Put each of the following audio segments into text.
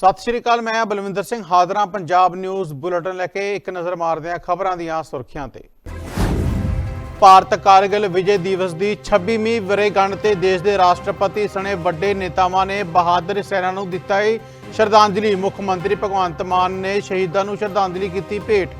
ਸਤਿ ਸ਼੍ਰੀ ਅਕਾਲ, ਮੈਂ ਬਲਵਿੰਦਰ ਸਿੰਘ ਹਾਜ਼ਰਾਂ ਪੰਜਾਬ ਨਿਊਜ਼ ਬੁਲੇਟਿਨ ਲੈ ਕੇ ਇੱਕ ਨਜ਼ਰ ਮਾਰਦੇ ਹਾਂ ਖਬਰਾਂ ਦੀਆਂ ਸੁਰਖੀਆਂ ਤੇ। ਭਾਰਤ ਕਾਰਗਿਲ ਵਿਜੇ ਦਿਵਸ ਦੀ 26ਵੀਂ ਵਰ੍ਹੇਗੰਢ ਤੇ ਦੇਸ਼ ਦੇ ਰਾਸ਼ਟਰਪਤੀ ਸਣੇ ਵੱਡੇ ਨੇਤਾਵਾਂ ਨੇ ਬਹਾਦਰ ਸੈਨਾ ਨੂੰ ਦਿੱਤਾ ਹੈ ਸ਼ਰਧਾਂਜਲੀ। ਮੁੱਖ ਮੰਤਰੀ ਭਗਵੰਤ ਮਾਨ ਨੇ ਸ਼ਹੀਦਾਂ ਨੂੰ ਸ਼ਰਧਾਂਜਲੀ ਕੀਤੀ ਭੇਟ।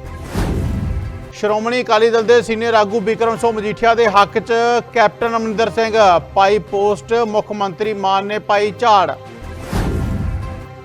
ਸ਼੍ਰੋਮਣੀ ਅਕਾਲੀ ਦਲ ਦੇ ਸੀਨੀਅਰ ਆਗੂ ਬਿਕਰਮ ਸਿੰਘ ਮਜੀਠੀਆ ਦੇ ਹੱਕ 'ਚ ਕੈਪਟਨ ਅਮਰਿੰਦਰ ਸਿੰਘ, ਪਾਈ ਪੋਸਟ। ਮੁੱਖ ਮੰਤਰੀ ਮਾਨ ਨੇ ਪਾਈ ਝਾੜ।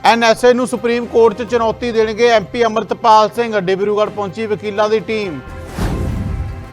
ਐਨਐਸਏ ਨੂੰ ਸੁਪਰੀਮ ਕੋਰਟ 'ਚ ਚੁਣੌਤੀ ਦੇਣਗੇ ਐਮਪੀ ਅਮਰਤਪਾਲ ਸਿੰਘ, ਡਿਬਰੂਗੜ੍ਹ ਪਹੁੰਚੀ ਵਕੀਲਾਂ ਦੀ ਟੀਮ।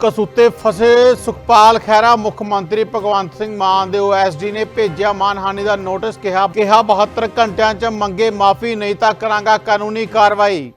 ਕਸੂਤੇ ਫਸੇ ਸੁਖਪਾਲ ਖਹਿਰਾ, ਮੁੱਖ ਮੰਤਰੀ ਭਗਵੰਤ ਸਿੰਘ ਮਾਨ ਦੇ ਓਐਸਡੀ ਨੇ ਭੇਜਿਆ ਮਾਨਹਾਨੀ ਦਾ ਨੋਟਿਸ, ਕਿਹਾ ਕਿਹਾ 72 ਘੰਟਿਆਂ 'ਚ ਮੰਗੇ ਮਾਫੀ, ਨਹੀਂ ਤਾਂ ਕਰਾਂਗਾ ਕਾਨੂੰਨੀ ਕਾਰਵਾਈ।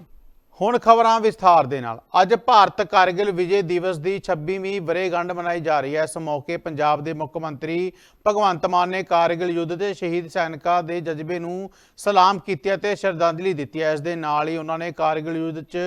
ਹੁਣ ਖਬਰਾਂ ਵਿਸਥਾਰ ਦੇ ਨਾਲ। ਅੱਜ ਭਾਰਤ ਕਾਰਗਿਲ ਵਿਜੇ ਦਿਵਸ ਦੀ 26ਵੀਂ ਵਰੇਗੰਢ ਮਨਾਈ ਜਾ ਰਹੀ ਹੈ। ਇਸ ਮੌਕੇ ਪੰਜਾਬ ਦੇ ਮੁੱਖ ਮੰਤਰੀ ਭਗਵੰਤ ਮਾਨ ਨੇ ਕਾਰਗਿਲ ਯੁੱਧ ਦੇ ਸ਼ਹੀਦ ਸੈਨਿਕਾਂ ਦੇ ਜਜ਼ਬੇ ਨੂੰ ਸਲਾਮ ਕੀਤੀ ਅਤੇ ਸ਼ਰਧਾਂਜਲੀ ਦਿੱਤੀ ਹੈ। ਇਸ ਦੇ ਨਾਲ ਹੀ ਉਹਨਾਂ ਨੇ ਕਾਰਗਿਲ ਯੁੱਧ 'ਚ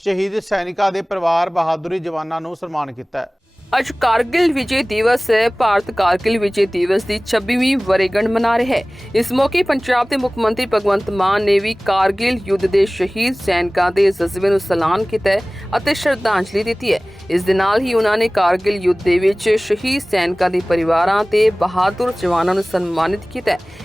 ਸ਼ਹੀਦ ਸੈਨਿਕਾਂ ਦੇ ਪਰਿਵਾਰ ਬਹਾਦਰੀ ਜਵਾਨਾਂ ਨੂੰ ਸਨਮਾਨ ਕੀਤਾ ਹੈ। ਅੱਜ ਕਾਰਗਿਲ ਵਿਜੇ ਦਿਵਸ ਹੈ। ਭਾਰਤ ਕਾਰਗਿਲ ਵਿਜੇ ਦਿਵਸ ਦੀ 26ਵੀਂ ਵਰ੍ਹੇਗੰਢ ਮਨਾ ਰਿਹਾ ਹੈ। ਇਸ ਮੌਕੇ ਪੰਜਾਬ ਦੇ ਮੁੱਖ ਮੰਤਰੀ ਭਗਵੰਤ ਮਾਨ ਨੇ ਵੀ ਕਾਰਗਿਲ ਯੁੱਧ ਦੇ ਸ਼ਹੀਦ ਸੈਨਿਕਾਂ ਦੇ ਜਜ਼ਬੇ ਨੂੰ ਸਲਾਮ ਕੀਤਾ ਹੈ ਅਤੇ ਸ਼ਰਧਾਂਜਲੀ ਦਿੱਤੀ ਹੈ। ਇਸ ਦੇ ਨਾਲ ਹੀ ਉਹਨਾਂ ਨੇ ਕਾਰਗਿਲ ਯੁੱਧ ਦੇ ਵਿੱਚ ਸ਼ਹੀਦ ਸੈਨਿਕਾਂ ਦੇ ਪਰਿਵਾਰਾਂ ਤੇ ਬਹਾਦਰ ਜਵਾਨਾਂ ਨੂੰ ਸਨਮਾਨਿਤ ਕੀਤਾ ਹੈ।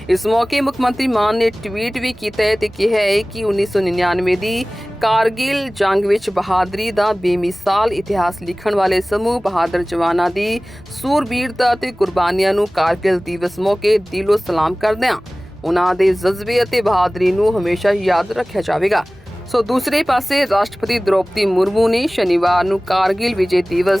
ਇਸ ਮੌਕੇ ਮੁੱਖ ਮੰਤਰੀ ਮਾਨ ਨੇ ਟਵੀਟ ਵੀ ਕੀਤਾ ਹੈ ਤੇ ਕਿਹਾ ਹੈ ਕਿ 1999 ਦੀ ਕਾਰਗਿਲ ਜੰਗ ਵਿੱਚ ਬਹਾਦਰੀ ਦਾ ਬੇਮਿਸਾਲ ਇਤਿਹਾਸ ਲਿਖਣ ਵਾਲੇ ਸਮੂਹ ਬਹਾਦਰ ਜਵਾਨਾਂ ਦੀ ਸੂਰਬੀਰਤਾ ਅਤੇ ਕੁਰਬਾਨੀਆਂ ਨੂੰ ਕਾਰਗਿਲ ਦਿਵਸ ਮੌਕੇ ਦਿਲੋਂ ਸਲਾਮ ਕਰਦੇ ਹਾਂ ਉਹਨਾਂ ਦੇ ਜਜ਼ਬੇ ਅਤੇ ਬਹਾਦਰੀ ਨੂੰ ਹਮੇਸ਼ਾ ਯਾਦ ਰੱਖਿਆ ਜਾਵੇਗਾ। ਸੋ ਦੂਸਰੇ ਪਾਸੇ ਰਾਸ਼ਟਰਪਤੀ ਦ੍ਰੋਪਦੀ ਮੁਰਮੂ ਨੇ ਸ਼ਨੀਵਾਰ ਨੂੰ ਕਾਰਗਿਲ ਵਿਜੇ ਦਿਵਸ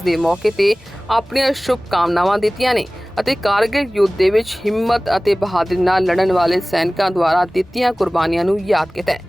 ਦੇ ਮੌਕੇ ਤੇ ਆਪਣੀਆਂ ਸ਼ੁਭਕਾਮਨਾਵਾਂ ਦਿੱਤੀਆਂ ਨੇ ਅਤੇ ਕਾਰਗਿਲ ਯੁੱਧ ਦੇ ਵਿੱਚ ਹਿੰਮਤ ਅਤੇ ਬਹਾਦਰੀ ਨਾਲ ਲੜਨ ਵਾਲੇ ਸੈਨਿਕਾਂ ਦੁਆਰਾ ਦਿੱਤੀਆਂ ਕੁਰਬਾਨੀਆਂ ਨੂੰ ਯਾਦ ਕੀਤਾ ਹੈ।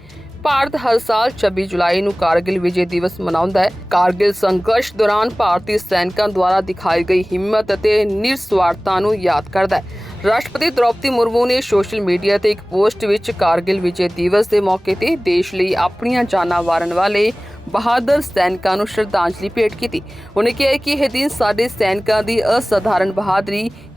ਭਾਰਤ ਹਰ ਸਾਲ 26 ਜੁਲਾਈ ਨੂੰ ਕਾਰਗਿਲ ਵਿਜੇ ਦਿਵਸ ਮਨਾਉਂਦਾ ਹੈ। ਕਾਰਗਿਲ ਸੰਘਰਸ਼ ਦੌਰਾਨ ਭਾਰਤੀ ਸੈਨਿਕਾਂ ਦੁਆਰਾ ਦਿਖਾਈ ਗਈ ਹਿੰਮਤ ਅਤੇ ਨਿਰਸਵਾਰਥਤਾ ਨੂੰ ਯਾਦ ਕਰਦਾ ਹੈ। ਰਾਸ਼ਟਰਪਤੀ ਦ੍ਰੋਪਦੀ ਮੁਰਮੂ ਨੇ ਸੋਸ਼ਲ ਮੀਡੀਆ ਤੇ ਇੱਕ ਪੋਸਟ ਵਿੱਚ ਕਾਰਗਿਲ ਵਿਜੇ ਦਿਵਸ ਦੇ ਮੌਕੇ ਤੇ ਦੇਸ਼ ਲਈ ਆਪਣੀਆਂ ਜਾਨਾਂ ਵਾਰਨ ਵਾਲੇ ਬਹਾਦਰ ਸੈਨਿਕਾਂ ਨੂੰ ਸ਼ਰਧਾਂਜਲੀ ਭੇਟ ਕੀਤੀ। ਉਹਨੇ ਕਿਹਾ ਕਿ ਇਹ ਦਿਨ ਸਾਡੇ ਸੈਨਿਕਾਂ ਦੀ ਅਸਧਾਰਨ ਬਹਾਦਰੀ,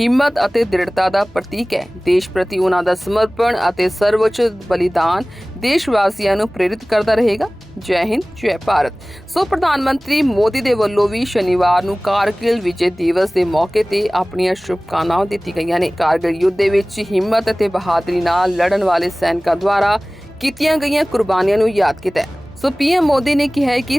ਹਿੰਮਤ ਅਤੇ ਦ੍ਰਿੜਤਾ ਦਾ ਪ੍ਰਤੀਕ ਹੈ। ਦੇਸ਼ ਪ੍ਰਤੀ ਉਹਨਾਂ ਦਾ ਸਮਰਪਣ ਅਤੇ ਸਰਵਉੱਚ ਬਲੀਦਾਨ ਦੇਸ਼ ਵਾਸੀਆਂ ਨੂੰ ਪ੍ਰੇਰਿਤ ਕਰਦਾ ਰਹੇਗਾ। ਜੈ ਹਿੰਦ, ਜੈ ਭਾਰਤ। ਸੋ ਪ੍ਰਧਾਨ ਮੰਤਰੀ ਮੋਦੀ ਦੇ ਵੱਲੋਂ ਵੀ ਸ਼ਨੀਵਾਰ ਨੂੰ ਕਾਰਗਿਲ ਵਿਜੇ ਦਿਵਸ ਦੇ ਮੌਕੇ ਤੇ ਆਪਣੀਆਂ ਸ਼ੁਭਕਾਮਨਾਵਾਂ ਦਿੱਤੀ ਗਈਆਂ ਨੇ। ਕਾਰਗਿਲ ਯੁੱਧ ਦੇ ਵਿੱਚ ਹਿੰਮਤ ਅਤੇ ਬਹਾਦਰੀ ਨਾਲ ਲੜਨ ਵਾਲੇ ਸੈਨਿਕਾਂ ਦੁਆਰਾ ਕੀਤੀਆਂ ਗਈਆਂ ਕੁਰਬਾਨੀਆਂ ਨੂੰ ਯਾਦ ਕੀਤਾ ਸੋ ਪੀਐਮ ਮੋਦੀ ਨੇ ਕਿਹਾ ਹੈ ਕਿ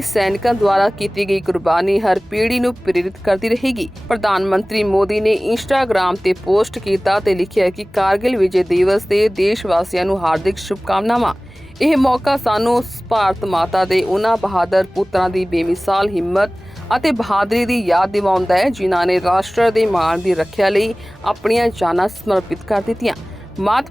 ਸੈਨਿਕਾਂ ਦੁਆਰਾ ਕੀਤੀ ਗਈ ਕੁਰਬਾਨੀ ਹਰ ਪੀੜ੍ਹੀ ਨੂੰ ਪ੍ਰੇਰਿਤ ਕਰਦੀ ਰਹੇਗੀ। ਪ੍ਰਧਾਨ ਮੰਤਰੀ ਮੋਦੀ ਨੇ ਇੰਸਟਾਗ੍ਰam ਤੇ ਪੋਸਟ ਕੀਤਾ ਤੇ ਲਿਖਿਆ ਕਿ ਕਾਰਗਿਲ ਵਿਜੇ ਦਿਵਸ ਦੇ ਦੇਸ਼ ਵਾਸੀਆਂ ਨੂੰ ਹਾਰਦਿਕ ਸ਼ੁਭਕਾਮਨਾਵਾਂ। ਇਹ ਮੌਕਾ ਸਾਨੂੰ ਭਾਰਤ ਮਾਤਾ ਦੇ ਉਹਨਾਂ ਬਹਾਦਰ ਪੁੱਤਰਾਂ ਦੀ ਬੇਮਿਸਾਲ ਹਿੰਮਤ ਅਤੇ ਬਹਾਦਰੀ ਦੀ ਯਾਦ ਦਿਵਾਉਂਦਾ ਹੈ, ਜਿਨ੍ਹਾਂ ਨੇ ਰਾਸ਼ਟਰ ਦੇ ਮਾਣ ਦੀ ਰੱਖਿਆ ਲਈ ਆਪਣੀਆਂ ਜਾਨਾਂ ਸਮਰਪਿਤ ਕਰ ਦਿੱਤੀਆਂ। ਮਾਤ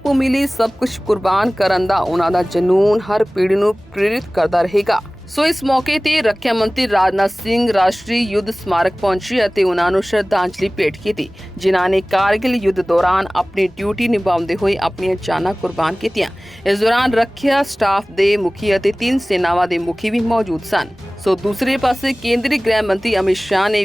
ਭੂਮੀ ਲਈ ਸਭ ਕੁਝ ਕੁਰਬਾਨ ਕਰਨ ਦਾ ਉਹਨਾਂ ਦਾ ਜਨੂਨ ਹਰ ਪੀੜ੍ਹੀ ਨੂੰ ਪ੍ਰੇਰਿਤ ਕਰਦਾ ਰਹੇਗਾ। ਸੋ ਇਸ ਮੌਕੇ ਤੇ ਰੱਖਿਆ ਮੰਤਰੀ ਰਾਜਨਾਥ ਸਿੰਘ ਰਾਸ਼ਟਰੀ ਯੁੱਧ ਸਮਾਰਕ ਪਹੁੰਚੇ ਅਤੇ ਉਹਨਾਂ ਨੂੰ ਸ਼ਰਧਾਂਜਲੀ ਭੇਟ ਕੀਤੀ, ਜਿਨ੍ਹਾਂ ਨੇ ਕਾਰਗਿਲ ਯੁੱਧ ਦੌਰਾਨ ਆਪਣੀ ਡਿਊਟੀ ਨਿਭਾਉਂਦੇ ਹੋਏ ਆਪਣੀਆਂ ਜਾਨਾਂ ਕੁਰਬਾਨ ਕੀਤੀਆਂ। ਇਸ ਦੌਰਾਨ ਰੱਖਿਆ ਸਟਾਫ ਦੇ ਮੁਖੀ ਅਤੇ ਤਿੰਨ ਸੈਨਾਵਾਂ ਦੇ ਮੁਖੀ ਵੀ ਮੌਜੂਦ ਸਨ। ਸੋ ਦੂਸਰੇ ਪਾਸੇ ਕੇਂਦਰੀ ਗ੍ਰਹਿ ਮੰਤਰੀ ਅਮਿਤ ਸ਼ਾਹ ਨੇ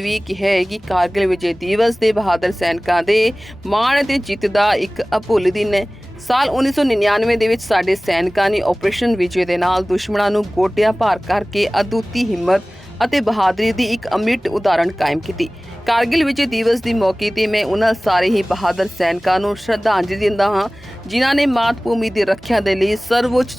ਵੀ ਕਿਹਾ ਹੈ ਕਿ ਕਾਰਗਿਲ ਵਿਜੇ ਦਿਵਸ ਦੇ ਬਹਾਦਰ ਸੈਨਿਕਾਂ ਦੇ ਮਾਣ ਅਤੇ ਜਿੱਤ ਦਾ ਇੱਕ ਅਭੁੱਲ ਦਿਨ ਹੈ। ਸਾਲ 1999 ਦੇ ਵਿੱਚ ਸਾਡੇ ਸੈਨਿਕਾਂ ਨੇ ਆਪਰੇਸ਼ਨ ਵਿਜੇ ਦੇ ਨਾਲ ਦੁਸ਼ਮਣਾਂ ਨੂੰ ਗੋਟਿਆਂ ਭਾਰ ਕਰਕੇ ਅਦੁੱਤੀ ਹਿੰਮਤ ਅਤੇ ਬਹਾਦਰੀ ਦੀ ਇੱਕ ਅਮਿੱਟ ਉਦਾਹਰਣ ਕਾਇਮ ਕੀਤੀ। ਕਾਰਗਿਲ ਵਿਜੇ ਦਿਵਸ ਦੀ ਮੌਕੇ ਤੇ ਮੈਂ ਉਹਨਾਂ ਸਾਰੇ ਹੀ ਬਹਾਦਰ ਸੈਨਿਕਾਂ ਨੂੰ ਸ਼ਰਧਾਂਜਲੀ ਦਿੰਦਾ ਹਾਂ, ਜਿਨ੍ਹਾਂ ਨੇ ਮਾਤ ਭੂਮੀ ਦੀ ਰੱਖਿਆ ਦੇ ਲਈ ਸਰਵਉੱਚ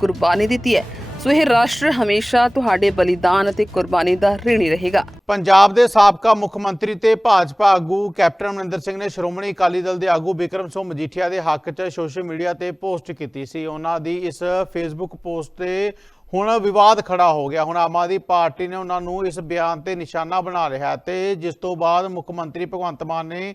ਕੁਰਬਾਨੀ ਦਿੱਤੀ ਹੈ। ਸੋ ਇਹ ਰਾਸ਼ਟਰ ਹਮੇਸ਼ਾ ਤੁਹਾਡੇ ਬਲੀਦਾਨ ਅਤੇ ਕੁਰਬਾਨੀ ਦਾ ਰਿਣੀ ਰਹੇਗਾ। ਪੰਜਾਬ ਦੇ ਸਾਬਕਾ ਮੁੱਖ ਮੰਤਰੀ ਤੇ ਭਾਜਪਾ ਆਗੂ ਕੈਪਟਨ ਅਮਰਿੰਦਰ ਸਿੰਘ ਨੇ ਸ਼੍ਰੋਮਣੀ ਅਕਾਲੀ ਦਲ ਦੇ ਆਗੂ ਬਿਕਰਮ ਸਿੰਘ ਮਜੀਠੀਆ ਦੇ ਹੱਕ 'ਚ ਸੋਸ਼ਲ ਮੀਡੀਆ ਤੇ ਪੋਸਟ ਕੀਤੀ ਸੀ। ਉਹਨਾਂ ਦੀ ਇਸ ਫੇਸਬੁੱਕ ਪੋਸਟ ਤੇ ਹੁਣ ਵਿਵਾਦ ਖੜਾ ਹੋ ਗਿਆ। ਹੁਣ ਆਮ ਆਦਮੀ ਪਾਰਟੀ ਨੇ ਉਹਨਾਂ ਨੂੰ ਇਸ ਬਿਆਨ ਤੇ ਨਿਸ਼ਾਨਾ ਬਣਾ ਰਿਹਾ ਤੇ ਜਿਸ ਤੋਂ ਬਾਅਦ ਮੁੱਖ ਮੰਤਰੀ ਭਗਵੰਤ ਮਾਨ ਨੇ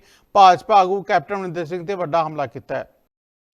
ਭਾਜਪਾ ਆਗੂ ਕੈਪਟਨ ਅਮਰਿੰਦਰ ਸਿੰਘ ਤੇ ਵੱਡਾ ਹਮਲਾ ਕੀਤਾ ਹੈ।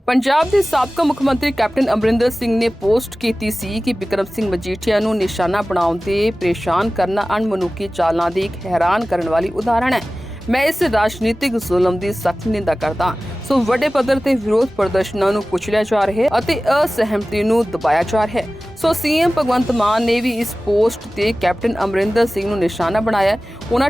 ਪੰਜਾਬ ਦੇ ਸਾਬਕਾ ਮੁੱਖ ਮੰਤਰੀ ਕੈਪਟਨ ਅਮਰਿੰਦਰ ਸਿੰਘ ਨੇ ਪੋਸਟ ਕੀਤੀ ਸੀ ਕਿ ਬਿਕਰਮ ਸਿੰਘ ਮਜੀਠੀਆ ਨੂੰ ਨਿਸ਼ਾਨਾ ਬਣਾਉਣ ਤੇ ਪਰੇਸ਼ਾਨ ਕਰਨਾ ਅਣਮਨੁੱਖੀ ਚਾਲਾਂ ਦੀ ਇੱਕ ਹੈਰਾਨ ਕਰਨ ਵਾਲੀ ਉਦਾਹਰਣ ਹੈ। ਮੈਂ ਇਸ ਰਾਜਨੀਤਿਕ ਜ਼ੁਲਮ ਦੀ ਸਖਤ ਨਿੰਦਾ ਕਰਦਾ ਸੋ ਵੱਡੇ ਪੱਧਰ ਤੇ ਵਿਰੋਧ ਪ੍ਰਦਰਸ਼ਨਾਂ ਨੂੰ ਕੁਚਲਿਆ ਜਾ ਰਿਹਾ ਹੈ ਅਤੇ ਅਸਹਿਮਤੀ ਨੂੰ ਦਬਾਇਆ ਜਾ ਰਿਹਾ ਹੈ। ਸੋ ਸੀਐਮ ਭਗਵੰਤ ਮਾਨ ਨੇ ਵੀ ਇਸ ਪੋਸਟ ਤੇ ਕੈਪਟਨ ਅਮਰਿੰਦਰ ਸਿੰਘ ਨੂੰ ਨਿਸ਼ਾਨਾ ਬਣਾਇਆ ਉਹਨਾਂ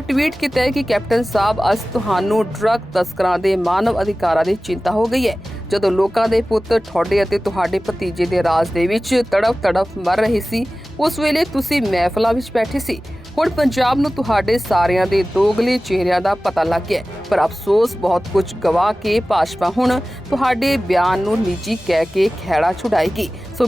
ਟਵੀਟ ਕੀਤਾ ਹੈ ਕਿ ਕੈਪਟਨ ਸਾਹਿਬ ਅੱਜ ਤੁਹਾਨੂੰ ਡਰੱਗ ਤਸਕਰਾਂ ਦੇ ਮਾਨਵ ਅਧਿਕਾਰਾਂ ਦੀ ਚਿੰਤਾ ਹੋ ਗਈ ਹੈ। ਜਦੋਂ ਲੋਕਾਂ ਦੇ ਪੁੱਤ ਤੁਹਾਡੇ ਅਤੇ ਤੁਹਾਡੇ ਭਤੀਜੇ ਦੇ ਰਾਜ ਦੇ ਵਿੱਚ ਤੜਫ ਤੜਫ ਮਰ ਰਹੇ ਸੀ, ਉਸ ਵੇਲੇ ਤੁਸੀਂ ਮਹਿਫਲਾਂ ਵਿੱਚ ਬੈਠੇ ਸੀ। ਹੁਣ ਪੰਜਾਬ ਨੂੰ ਤੁਹਾਡੇ ਸਾਰਿਆਂ ਦੇ ਦੋਗਲੇ ਚਿਹਰਿਆਂ ਦਾ ਪਤਾ ਲੱਗ ਗਿਆ ਪਰ ਅਫਸੋਸ, ਬਹੁਤ ਕੁਝ ਗਵਾ ਕੇ ਭਾਜਪਾ ਹੁਣ ਤੁਹਾਡੇ ਬਿਆਨ ਨੂੰ ਨਿੱਜੀ ਕਹਿ ਕੇ ਖਹਿੜਾ ਛੁਡਾਏਗੀ। ਸੋ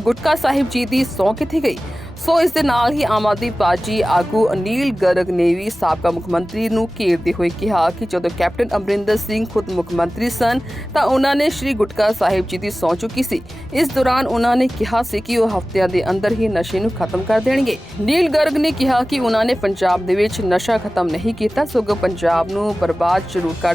ਗੁਟਕਾ ਸਾਹਿਬ ਜੀ ਦੀ ਸਹੁੰ ਕਿੱਥੇ ਗਈ? ਸੋ ਇਸ ਦੇ ਨਾਲ ਹੀ ਆਮ ਆਦਮੀ ਪਾਰਟੀ ਆਗੂ ਅਨੀਲ ਗਰਗ ਨੇ ਵੀ ਸਾਬਕਾ ਮੁੱਖ ਮੰਤਰੀ ਨੂੰ ਘੇਰਦੇ ਹੋਏ ਕਿਹਾ ਕਿ ਜਦੋਂ ਕੈਪਟਨ ਅਮਰਿੰਦਰ ਸਿੰਘ ਖੁਦ ਮੁੱਖ ਮੰਤਰੀ ਸਨ, ਤਾਂ ਉਹਨਾਂ ਨੇ ਸ਼੍ਰੀ ਗੁਟਕਾ ਸਾਹਿਬ ਜੀ ਦੀ ਸਹੁੰ ਚੁੱਕੀ ਸੀ। ਇਸ ਦੌਰਾਨ ਉਹਨਾਂ ਨੇ ਕਿਹਾ ਸੀ ਕਿ ਉਹ ਹਫ਼ਤਿਆਂ ਦੇ ਅੰਦਰ ਹੀ ਨਸ਼ੇ ਨੂੰ ਖਤਮ ਕਰ ਦੇਣਗੇ। ਨੀਲ ਗਰਗ ਨੇ ਕਿਹਾ ਕਿ ਉਹਨਾਂ ਨੇ ਪੰਜਾਬ ਦੇ ਵਿੱਚ ਨਸ਼ਾ ਖਤਮ ਨਹੀਂ ਕੀਤਾ, ਸਗੋਂ ਪੰਜਾਬ ਨੂੰ ਬਰਬਾਦ ਜ਼ਰੂਰ ਕਰ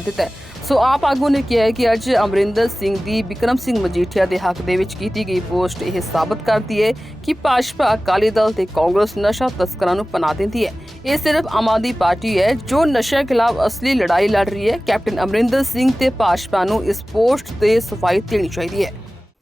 ਦਿੱਤਾ ਸੋ ਆਪ ਆਗੂ ਨੇ ਕਿਹਾ ਹੈ ਕਿ ਅੱਜ ਅਮਰਿੰਦਰ ਸਿੰਘ ਦੀ ਵਿਕਰਮ ਸਿੰਘ ਮਜੀਠੀਆ ਦੇ ਹੱਕ ਦੇ ਵਿੱਚ ਕੀਤੀ ਗਈ ਪੋਸਟ ਇਹ ਸਾਬਤ ਕਰਦੀ ਹੈ ਕਿ ਭਾਜਪਾ ਅਕਾਲੀ ਦਲ ਤੇ ਕਾਂਗਰਸ ਨਸ਼ਾ ਤਸਕਰਾਂ ਨੂੰ ਪਨਾਹ ਦਿੰਦੀ ਹੈ। ਇਹ ਸਿਰਫ ਆਮ ਆਦਮੀ ਪਾਰਟੀ ਹੈ ਜੋ ਨਸ਼ਾ ਖਿਲਾਫ ਅਸਲੀ ਲੜਾਈ ਲੜ ਰਹੀ ਹੈ। ਕੈਪਟਨ ਅਮਰਿੰਦਰ ਸਿੰਘ ਤੇ ਭਾਜਪਾ ਨੂੰ ਇਸ ਪੋਸਟ ਤੇ ਸਫ਼ਾਈ ਦੇਣੀ ਚਾਹੀਦੀ ਹੈ।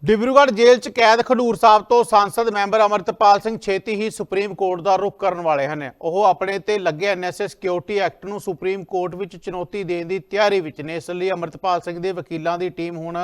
ਡਿਬਰੂਗੜ੍ਹ ਜੇਲ੍ਹ 'ਚ ਕੈਦ ਖਡੂਰ ਸਾਹਿਬ ਤੋਂ ਸੰਸਦ ਮੈਂਬਰ ਅਮਰਤਪਾਲ ਸਿੰਘ ਛੇਤੀ ਹੀ ਸੁਪਰੀਮ ਕੋਰਟ ਦਾ ਰੁਖ ਕਰਨ ਵਾਲੇ ਹਨ। ਉਹ ਆਪਣੇ ਤੇ ਲੱਗੇ ਐਨਐਸਏ ਸਿਕਿਉਰਿਟੀ ਐਕਟ ਨੂੰ ਸੁਪਰੀਮ ਕੋਰਟ ਵਿੱਚ ਚੁਣੌਤੀ ਦੇਣ ਦੀ ਤਿਆਰੀ ਵਿੱਚ ਨੇ। ਇਸ ਲਈ ਅਮਰਤਪਾਲ ਸਿੰਘ ਦੇ ਵਕੀਲਾਂ ਦੀ ਟੀਮ ਹੁਣ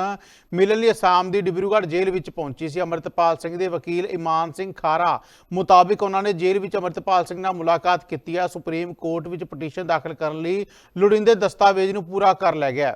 ਮਿਲਣ ਲਈ ਅਸਾਮ ਦੀ ਡਿਬਰੂਗੜ੍ਹ ਜੇਲ੍ਹ ਵਿੱਚ ਪਹੁੰਚੀ ਸੀ। ਅਮਰਤਪਾਲ ਸਿੰਘ ਦੇ ਵਕੀਲ ਇਮਾਨ ਸਿੰਘ ਖਾਰਾ ਮੁਤਾਬਿਕ ਉਹਨਾਂ ਨੇ ਜੇਲ੍ਹ ਵਿੱਚ ਅਮਰਤਪਾਲ ਸਿੰਘ ਨਾਲ ਮੁਲਾਕਾਤ ਕੀਤੀ ਆ। ਸੁਪਰੀਮ ਕੋਰਟ ਵਿੱਚ ਪਟੀਸ਼ਨ ਦਾਖਲ ਕਰਨ ਲਈ ਲੋੜੀਂਦੇ ਦਸਤਾਵੇਜ਼ ਨੂੰ ਪੂਰਾ ਕਰ ਲਿਆ ਗਿਆ।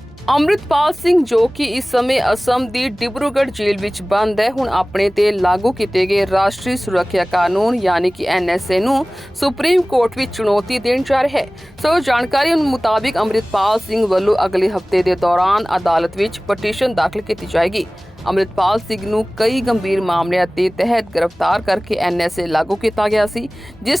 ਅੰਮ੍ਰਿਤਪਾਲ ਸਿੰਘ ਜੋ ਕਿ ਇਸ ਸਮੇਂ ਅਸਮ ਦੀ ਡਿਬਰੂਗੜ੍ਹ ਜੇਲ੍ਹ ਵਿੱਚ ਬੰਦ ਹੈ, ਹੁਣ ਆਪਣੇ ਤੇ ਲਾਗੂ ਕੀਤੇ ਗਏ ਰਾਸ਼ਟਰੀ ਸੁਰੱਖਿਆ ਕਾਨੂੰਨ ਯਾਨੀ ਕਿ ਐਨਐਸਏ ਨੂੰ ਸੁਪਰੀਮ ਕੋਰਟ ਵਿੱਚ ਚੁਣੌਤੀ ਦੇਣ ਜਾ ਰਿਹਾ ਹੈ। ਸੋ ਜਾਣਕਾਰੀ ਮੁਤਾਬਿਕ ਅੰਮ੍ਰਿਤਪਾਲ ਸਿੰਘ ਵੱਲੋਂ ਅਗਲੇ ਹਫ਼ਤੇ ਦੇ ਦੌਰਾਨ ਅਦਾਲਤ ਵਿੱਚ ਪਟੀਸ਼ਨ ਦਾਖਲ ਕੀਤੀ ਜਾਏਗੀ। ਅੰਮ੍ਰਿਤਪਾਲ ਸਿੰਘ ਨੂੰ ਕਈ ਗੰਭੀਰ ਮਾਮਲਿਆਂ ਦੇ ਤਹਿਤ ਗ੍ਰਿਫਤਾਰ ਕਰਕੇ ਐਨਐਸਏ ਲਾਗੂ ਕੀਤਾ ਗਿਆ ਸੀ, ਜਿਸ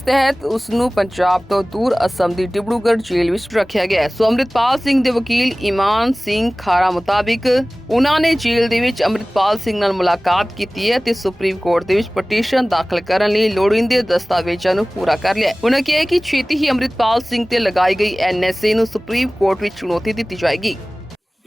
ਤਹਿਤ ਉਸ ਨੂੰ ਪੰਜਾਬ ਤੋਂ ਦੂਰ ਅਸਮ ਦੀ ਡਿਬਰੂਗੜ੍ਹ ਜੇਲ੍ਹ ਵਿੱਚ ਰੱਖਿਆ ਗਿਆ ਸੋ ਅੰਮ੍ਰਿਤਪਾਲ ਸਿੰਘ ਦੇ ਵਕੀਲ ਇਮਾਨ ਸਿੰਘ ਖਾਰਾ ਮੁਤਾਬਿਕ ਉਹਨਾਂ ਨੇ ਜੇਲ੍ਹ ਦੇ ਵਿੱਚ ਅੰਮ੍ਰਿਤਪਾਲ ਸਿੰਘ ਨਾਲ ਮੁਲਾਕਾਤ ਕੀਤੀ ਹੈ ਤੇ ਸੁਪਰੀਮ ਕੋਰਟ ਦੇ ਵਿੱਚ ਪਟੀਸ਼ਨ ਦਾਖਲ ਕਰਨ ਲਈ ਲੋੜੀਂਦੇ ਦਸਤਾਵੇਜ਼ਾਂ ਨੂੰ ਪੂਰਾ ਕਰ ਲਿਆ ਹੈ। ਉਹਨਾਂ ਕਿਹਾ ਕਿ ਛੇਤੀ ਹੀ ਅੰਮ੍ਰਿਤਪਾਲ ਸਿੰਘ ਤੇ ਲਗਾਈ ਗਈ ਐਨਐਸਏ ਨੂੰ ਸੁਪਰੀਮ ਕੋਰਟ ਵਿੱਚ ਚੁਣੌਤੀ ਦਿੱਤੀ ਜਾਏਗੀ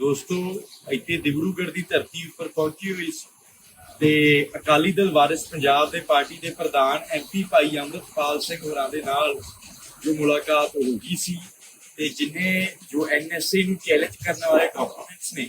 ਦੋਸਤੋ, ਇੱਥੇ ਦਿਬਰੂਗੜ੍ਹ ਦੀ ਧਰਤੀ ਉੱਪਰ ਪਹੁੰਚੀ ਹੋਈ ਸੀ ਤੇ ਅਕਾਲੀ ਦਲ ਵਾਰਿਸ ਪੰਜਾਬ ਦੇ ਪਾਰਟੀ ਦੇ ਪ੍ਰਧਾਨ ਐਮਪੀ ਭਾਈ ਅੰਮ੍ਰਿਤਪਾਲ ਸਿੰਘ ਹੋਰਾਂ ਦੇ ਨਾਲ ਜੋ ਮੁਲਾਕਾਤ ਹੋ ਗਈ ਸੀ ਤੇ ਜਿਨੇ ਜੋ ਐਨਐਸਏ ਨੂੰ ਚੈਲੰਜ ਕਰਨ ਵਾਲੇ ਡਾਕੂਮੈਂਟਸ ਨੇ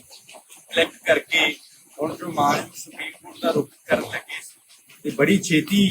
ਕਲੈਕਟ ਕਰਕੇ ਹੁਣ ਜੋ ਮਾਨ ਸੁਪਰੀਮ ਕੋਰਟ ਦਾ ਰੁਖ ਕਰਨ ਲੱਗੇ ਸੀ ਤੇ ਬੜੀ ਛੇਤੀ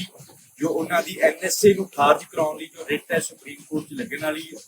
ਜੋ ਉਹਨਾਂ ਦੀ ਐਨਐਸਏ ਨੂੰ ਖਾਰਜ ਕਰਾਉਣ ਲਈ ਜੋ ਰਿਟ ਹੈ ਸੁਪਰੀਮ ਕੋਰਟ 'ਚ ਲੱਗਣ ਵਾਲੀ ਹੈ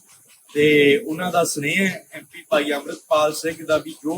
ਤੇ ਉਹਨਾਂ ਦਾ ਸੁਨੇਹਾ ਹੈ ਐਮਪੀ ਭਾਈ ਅੰਮ੍ਰਿਤਪਾਲ ਸਿੰਘ ਦਾ ਵੀ ਜੋ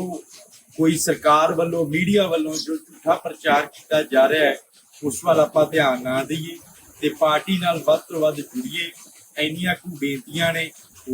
ਕੋਈ ਸਰਕਾਰ ਵੱਲੋਂ, ਮੀਡੀਆ ਵੱਲੋਂ ਜੋ ਝੂਠਾ ਪ੍ਰਚਾਰ ਕੀਤਾ ਜਾ ਰਿਹਾ ਹੈ, ਉਸ ਵੱਲ ਆਪਾਂ ਧਿਆਨ ਨਾ ਦਈਏ ਤੇ ਪਾਰਟੀ ਨਾਲ ਵੱਧ ਤੋਂ ਵੱਧ ਜੁੜੀਏ। ਇੰਨੀਆਂ ਕੁ ਬੇਨਤੀਆਂ ਨੇ।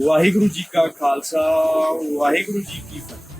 ਵਾਹਿਗੁਰੂ ਜੀ ਕਾ ਖਾਲਸਾ, ਵਾਹਿਗੁਰੂ ਜੀ ਕੀ ਫਤਿਹ।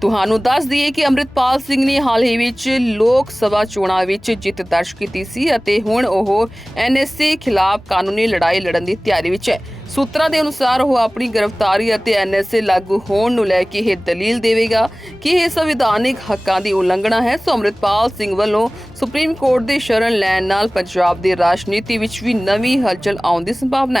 ਤੁਹਾਨੂੰ ਦੱਸ ਦਈਏ ਕਿ ਅੰਮ੍ਰਿਤਪਾਲ ਸਿੰਘ ਨੇ ਹਾਲ ਹੀ ਵਿੱਚ ਲੋਕ ਸਭਾ ਚੋਣਾਂ ਵਿੱਚ ਜਿੱਤ ਦਰਜ ਕੀਤੀ ਸੀ ਅਤੇ ਹੁਣ ਉਹ ਐਨਐਸਏ ਖਿਲਾਫ ਕਾਨੂੰਨੀ ਲੜਾਈ ਲੜਨ ਦੀ ਤਿਆਰੀ ਵਿੱਚ ਹੈ। ਸੂਤਰਾਂ ਦੇ ਅਨੁਸਾਰ ਉਹ ਆਪਣੀ ਗ੍ਰਿਫਤਾਰੀ ਅਤੇ ਐਨਐਸਏ ਲਾਗੂ ਹੋਣ ਨੂੰ ਲੈ ਕੇ ਇਹ ਦਲੀਲ ਦੇਵੇਗਾ ਕਿ ਇਹ ਸੰਵਿਧਾਨਿਕ ਹੱਕਾਂ ਦੀ ਉਲੰਘਣਾ ਹੈ। ਸੋ ਅੰਮ੍ਰਿਤਪਾਲ ਸਿੰਘ ਵੱਲੋਂ ਸੁਪਰੀਮ ਕੋਰਟ ਦੇ ਸ਼ਰਨ ਲੈਣ ਨਾਲ ਪੰਜਾਬ ਦੀ ਰਾਜਨੀਤੀ ਵਿੱਚ ਵੀ ਨਵੀਂ ਹਲਚਲ ਆਉਣ ਦੀ ਸੰਭਾਵਨਾ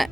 ਹੈ।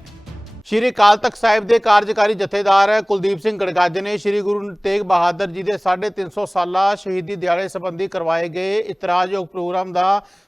ਸ਼੍ਰੀ ਅਕਾਲ ਤਖਤ ਸਾਹਿਬ ਦੇ ਕਾਰਜਕਾਰੀ ਜਥੇਦਾਰ ਕੁਲਦੀਪ ਸਿੰਘ ਗੜਗੱਜ ਨੇ ਸ਼੍ਰੀ ਗੁਰੂ ਤੇਗ ਬਹਾਦਰ ਜੀ ਦੇ 350 ਸਾਲਾ ਸ਼ਹੀਦੀ ਦਿਹਾੜੇ ਸੰਬੰਧੀ ਕਰਵਾਏ ਗਏ ਇਤਰਾਜ਼ਯੋਗ ਪ੍ਰੋਗਰਾਮ ਦਾ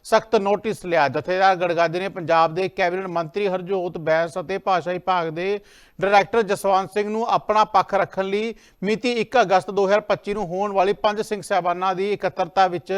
ਸਖਤ ਨੋਟਿਸ ਲਿਆ। ਜਥੇਦਾਰ ਗੜਗੱਜ ਨੇ ਪੰਜਾਬ ਦੇ ਕੈਬਨਿਟ ਮੰਤਰੀ ਹਰਜੋਤ ਬੈਂਸ ਅਤੇ ਭਾਸ਼ਾ ਵਿਭਾਗ ਦੇ ਡਾਇਰੈਕਟਰ ਜਸਵੰਤ ਸਿੰਘ ਨੂੰ ਆਪਣਾ ਪੱਖ ਰੱਖਣ ਲਈ ਮਿਤੀ 1 ਅਗਸਤ 2025 ਨੂੰ ਹੋਣ ਵਾਲੀ ਪੰਜ ਸਿੰਘ ਸਾਹਿਬਾਨਾਂ ਦੀ ਇਕੱਤਰਤਾ ਵਿੱਚ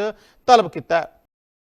ਤਲਬ ਕੀਤਾ। ਹੈ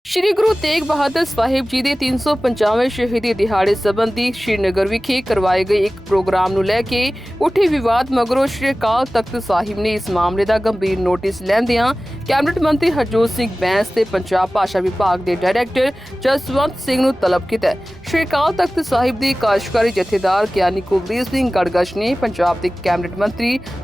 ਸ਼੍ਰੀ ਗੁਰੂ ਤੇਗ ਬਹਾਦਰ ਸਾਹਿਬ ਜੀ ਦੇ 350ਵੇਂ ਸ਼ਹੀਦੀ ਦਿਹਾੜੇ ਸੰਬੰਧੀ ਸ਼੍ਰੀਨਗਰ ਵਿਖੇ ਕਰਵਾਏ ਗਏ ਇੱਕ ਪ੍ਰੋਗਰਾਮ ਨੂੰ ਲੈ ਕੇ ਉੱਠੇ ਵਿਵਾਦ ਮਗਰੋਂ ਸ਼੍ਰੀ ਅਕਾਲ ਤਖਤ ਸਾਹਿਬ ਨੇ ਇਸ ਮਾਮਲੇ ਦਾ ਗੰਭੀਰ ਨੋਟਿਸ ਲੈਂਦਿਆਂ ਕੈਬਨਿਟ ਮੰਤਰੀ ਹਰਜੋਤ ਸਿੰਘ ਬੈਂਸ ਤੇ ਪੰਜਾਬ ਭਾਸ਼ਾ ਵਿਭਾਗ ਦੇ ਡਾਇਰੈਕਟਰ ਜਸਵੰਤ ਸਿੰਘ ਨੂੰ ਤਲਬ ਕੀਤਾ ਸ਼੍ਰੀ ਅਕਾਲ ਤਖਤ ਸਾਹਿਬ ਦੇ ਕਾਰਜਕਾਰੀ ਜਥੇਦਾਰ ਗਿਆਨੀ ਕੁਲਦੀਪ ਸਿੰਘ ਗੜਗਸ਼ ਨੇ ਪੰਜਾਬ ਦੇ ਕੈਬਨਿਟ ਮੰਤਰੀ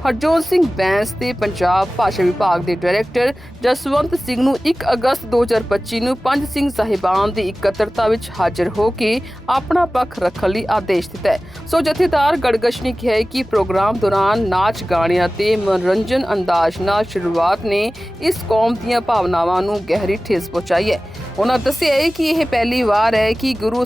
ਹਰਜੋਤ ਸਿੰਘ ਬੈਂਸ ਤੇ ਪੰਜਾਬ ਭਾਸ਼ਾ ਵਿਭਾਗ ਦੇ ਡਾਇਰੈਕਟਰ ਜਸਵੰਤ ਸਿੰਘ ਨੂੰ 1 ਅਗਸਤ 2025 ਨੂੰ ਪੰਜ ਸਿੰਘ ਸਾਹਿਬਾਨ ਦੀ ਇਕੱਤਰਤਾ ਵਿੱਚ ਹਾਜ਼ਰ ਹੋ ਕੇ ਆਪਣਾ ਪੱਖ ਰੱਖਣ ਲਈ ਆਦੇਸ਼ ਦਿੱਤਾ ਹੈ। ਸੋ ਜਥੇਦਾਰ ਗੜਗਸ਼ ਨੇ ਕਿਹਾ ਕਿ ਪ੍ਰੋਗਰਾਮ ਦੌਰਾਨ ਨਾਚ ਗਾਣਿਆਂ ਤੇ ਮਨੋਰੰਜਨ ਅੰਦਾਜ਼ ਨਾਲ ਸ਼ੁਰੂਆਤ ਨੇ ਇਸ ਕੌਮ ਦੀਆਂ ਭਾਵਨਾਵਾਂ ਨੂੰ ਗਹਿਰੀ ਠੇਸ ਪਹੁੰਚਾਈ ਹੈ। ਉਹਨਾਂ ਦੱਸਿਆ ਹੈ ਕਿ ਇਹ ਪਹਿਲੀ ਵਾਰ ਹੈ ਕਿ ਗੁਰੂ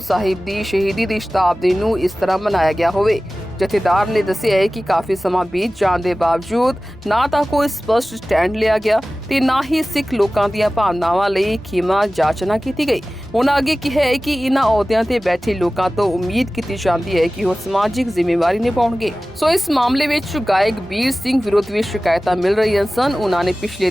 ਸਾਹਿਬ ਦੀ ਸ਼ਹੀਦੀ ਦੀ ਸ਼ਤਾਬਦੀ ਨੂੰ ਇਸ ਤਰ੍ਹਾਂ ਮਨਾਇਆ ਗਿਆ ਹੋਵੇ। ਜਥੇਦਾਰ ਨੇ ਦੱਸਿਆ ਹੈ ਕਿ ਕਾਫੀ ਸਮਾਂ ਬੀਤ ਜਾਣ ਦੇ ਬਾਵਜੂਦ ਨਾ ਤਾਂ ਕੋਈ ਸਪਸ਼ਟ ਸਟੈਂਡ ਲਿਆ ਗਿਆ ਤੇ ਨਾ ਹੀ ਸਿੱਖ ਲੋਕਾਂ ਦੀਆਂ ਭਾਵਨਾਵਾਂ ਲਈ ਖੀਮਾ ਜਾਚਨਾ ਕੀਤੀ ਗਈ। ਉਹਨਾਂ ਅੱਗੇ ਕਿਹਾ ਹੈ ਕਿ ਇਹਨਾਂ ਅਹੁਦਿਆਂ ਤੇ ਬੈਠੇ ਲੋਕਾਂ ਤੋਂ ਉਮੀਦ ਕੀਤੀ ਜਾਂਦੀ ਹੈ ਕਿ ਉਹ ਸਮਾਜਿਕ ਜ਼ਿੰਮੇਵਾਰੀ ਨਿਭਾਉਣਗੇ। ਸੋ ਇਸ ਮਾਮਲੇ ਵਿੱਚ ਗਾਇਕ ਵੀਰ ਸਿੰਘ ਵਿਰੁੱਧ ਵੀ ਸ਼ਿਕਾਇਤਾਂ ਮਿਲ ਰਹੀਆਂ ਸਨ। ਉਹਨਾਂ ਨੇ ਪਿਛਲੇ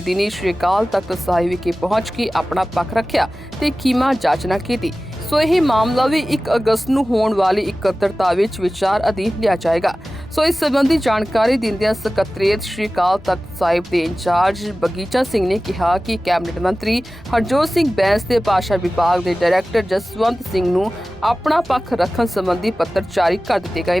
ਦਿਨੀ ਸ਼੍ਰੀ ਅਕਾਲ ਤਖਤ ਸਾਹਿਬ ਵਿਖੇ ਪਹੁੰਚ ਕੇ ਆਪਣਾ ਪੱਖ ਰੱਖਿਆ ਤੇ ਖੀਮਾ ਜਾਚਨਾ ਕੀਤੀ। ਸੋ ਇਹ ਮਾਮਲਾ ਵੀ 1 ਅਗਸਤ ਨੂੰ ਹੋਣ ਵਾਲੀ ਇਕੱਤਰਤਾ ਵਿੱਚ ਵਿਚਾਰ ਅਧੀਨ ਲਿਆ ਜਾਏਗਾ। ਸੋ ਇਸ ਸੰਬੰਧੀ ਜਾਣਕਾਰੀ ਦਿੰਦਿਆਂ ਸਕੱਤਰੇਤ ਸ਼੍ਰੀ ਅਕਾਲ ਤਖਤ ਸਾਹਿਬ ਦੇ ਇੰਚਾਰਜ ਬਗੀਚਾ ਸਿੰਘ ਨੇ ਕਿਹਾ ਕਿ ਕੈਬਨਿਟ ਮੰਤਰੀ ਹਰਜੋਤ ਸਿੰਘ ਬੈਂਸ ਦੇ ਭਾਸ਼ਾ ਵਿਭਾਗ ਦੇ ਡਾਇਰੈਕਟਰ ਜਸਵੰਤ ਸਿੰਘ ਨੂੰ ਆਪਣਾ ਪੱਖ ਰੱਖਣ ਸੰਬੰਧੀ ਪੱਤਰ ਜਾਰੀ ਕਰ ਦਿੱਤੇ ਗਏ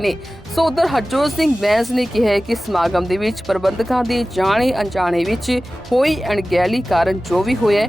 ਨੇ। ਸੋ ਉਧਰ ਹਰਜੋਤ ਸਿੰਘ ਬੈਂਸ ਨੇ ਕਿਹਾ ਕਿ ਸਮਾਗਮ ਦੇ ਵਿੱਚ ਪ੍ਰਬੰਧਕਾਂ ਦੇ ਜਾਣੇ ਅਣਜਾਣੇ ਵਿੱਚ ਹੋਈ ਅਣਗਹਿਲੀ ਕਾਰਨ ਜੋ ਵੀ ਹੋਇਆ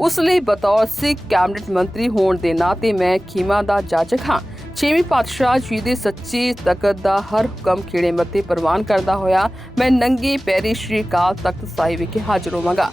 ਉਸ ਲਈ ਬਤੌਰ ਸਿੱਖ ਕੈਬਨਿਟ ਮੰਤਰੀ ਹੋਣ ਦੇ ਨਾਤੇ ਮੈਂ ਖੀਮਾ ਦਾ ਜਾਜਕ ਹਾਂ। ਛੇਵੀਂ ਪਾਤਸ਼ਾਹ ਜੀ ਦੇ ਸੱਚੇ ਤਖਤ ਦਾ ਹਰ ਹੁਕਮ ਖੇੜੇ ਮੱਥੇ ਪ੍ਰਵਾਨ ਕਰਦਾ ਹੋਇਆ ਮੈਂ ਨੰਗੇ ਪੈਰੀ ਸ਼੍ਰੀ ਅਕਾਲ ਤਖਤ ਸਾਹਿਬ ਵਿਖੇ ਹਾਜ਼ਰ ਹੋਵਾਂਗਾ।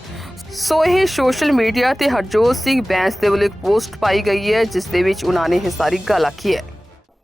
ਸੋ ਇਹ ਸੋਸ਼ਲ ਮੀਡੀਆ ਤੇ ਹਰਜੋਤ ਸਿੰਘ ਬੈਂਸ ਦੇ ਵੱਲੋਂ ਇੱਕ ਪੋਸਟ ਪਾਈ ਗਈ ਹੈ, ਜਿਸ ਦੇ ਵਿੱਚ ਉਹਨਾਂ ਨੇ ਇਹ ਸਾਰੀ ਗੱਲ ਆਖੀ ਹੈ।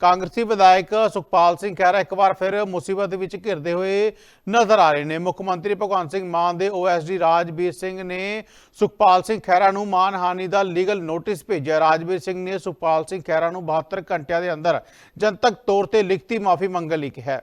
ਕਾਂਗਰਸੀ ਵਿਧਾਇਕ ਸੁਖਪਾਲ ਸਿੰਘ ਖਹਿਰਾ ਇੱਕ ਵਾਰ ਫਿਰ ਮੁਸੀਬਤ ਵਿੱਚ ਘਿਰਦੇ ਹੋਏ ਨਜ਼ਰ ਆ ਰਹੇ ਨੇ। ਮੁੱਖ ਮੰਤਰੀ ਭਗਵੰਤ ਸਿੰਘ ਮਾਨ ਦੇ ਓਐਸਡੀ ਰਾਜਵੀਰ ਸਿੰਘ ਨੇ ਸੁਖਪਾਲ ਸਿੰਘ ਖਹਿਰਾ ਨੂੰ ਮਾਨਹਾਨੀ ਦਾ ਲੀਗਲ ਨੋਟਿਸ ਭੇਜਿਆ। ਰਾਜਵੀਰ ਸਿੰਘ ਨੇ ਸੁਖਪਾਲ ਸਿੰਘ ਖਹਿਰਾ ਨੂੰ 72 ਘੰਟਿਆਂ ਦੇ ਅੰਦਰ ਜਨਤਕ ਤੌਰ ਤੇ ਲਿਖਤੀ ਮਾਫੀ ਮੰਗਣ ਲਈ ਕਿਹਾ ਹੈ।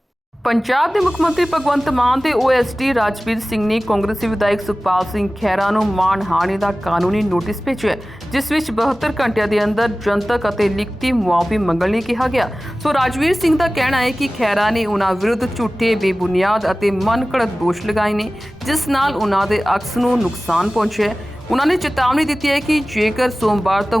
ਪੰਜਾਬ ਦੇ ਮੁੱਖ ਮੰਤਰੀ ਭਗਵੰਤ ਮਾਨ ਤੇ ਓਐਸਡੀ ਰਾਜਵੀਰ ਸਿੰਘ ਨੇ ਕਾਂਗਰਸੀ ਵਿਧਾਇਕ ਸੁਖਪਾਲ ਸਿੰਘ ਖਹਿਰਾ ਨੂੰ ਮਾਣਹਾਨੀ ਦਾ ਕਾਨੂੰਨੀ ਨੋਟਿਸ ਭੇਜਿਆ ਜਿਸ ਵਿੱਚ 72 ਘੰਟਿਆਂ ਦੇ ਅੰਦਰ ਜਨਤਕ ਅਤੇ ਲਿਖਤੀ ਮੁਆਫੀ ਮੰਗਣ ਲਈ ਕਿਹਾ ਗਿਆ। ਸੋ ਰਾਜਵੀਰ ਸਿੰਘ ਦਾ ਕਹਿਣਾ ਹੈ ਕਿ ਖਹਿਰਾ ਨੇ ਉਹਨਾਂ ਵਿਰੁੱਧ ਝੂਠੇ, ਬੇਬੁਨਿਆਦ ਅਤੇ ਮਨਘੜਤ ਦੋਸ਼ ਲਗਾਏ ਨੇ, ਜਿਸ ਨਾਲ ਉਹਨਾਂ ਦੇ ਅਕਸ ਨੂੰ ਨੁਕਸਾਨ ਪਹੁੰਚਿਆ ਉਹਨਾਂ ਨੇ ਚੇਤਾਵਨੀ ਦਿੱਤੀ ਹੈ ਕਿ ਜੇਕਰ ਸੋਮਵਾਰ ਤੱਕ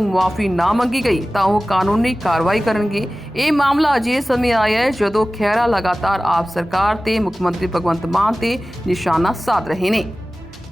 ਮੁਆਫੀ ਨਾ ਮੰਗੀ ਗਈ, ਤਾਂ ਉਹ ਕਾਨੂੰਨੀ ਕਾਰਵਾਈ ਕਰਨਗੇ। ਇਹ ਮਾਮਲਾ ਅਜੇ ਸਮੇਂ ਆਇਆ ਹੈ ਜਦੋਂ ਖਹਿਰਾ ਲਗਾਤਾਰ ਆਪ ਸਰਕਾਰ ਤੇ ਮੁੱਖ ਮੰਤਰੀ ਭਗਵੰਤ ਮਾਨ ਤੇ ਨਿਸ਼ਾਨਾ ਸਾਧ ਰਹੇ ਨੇ।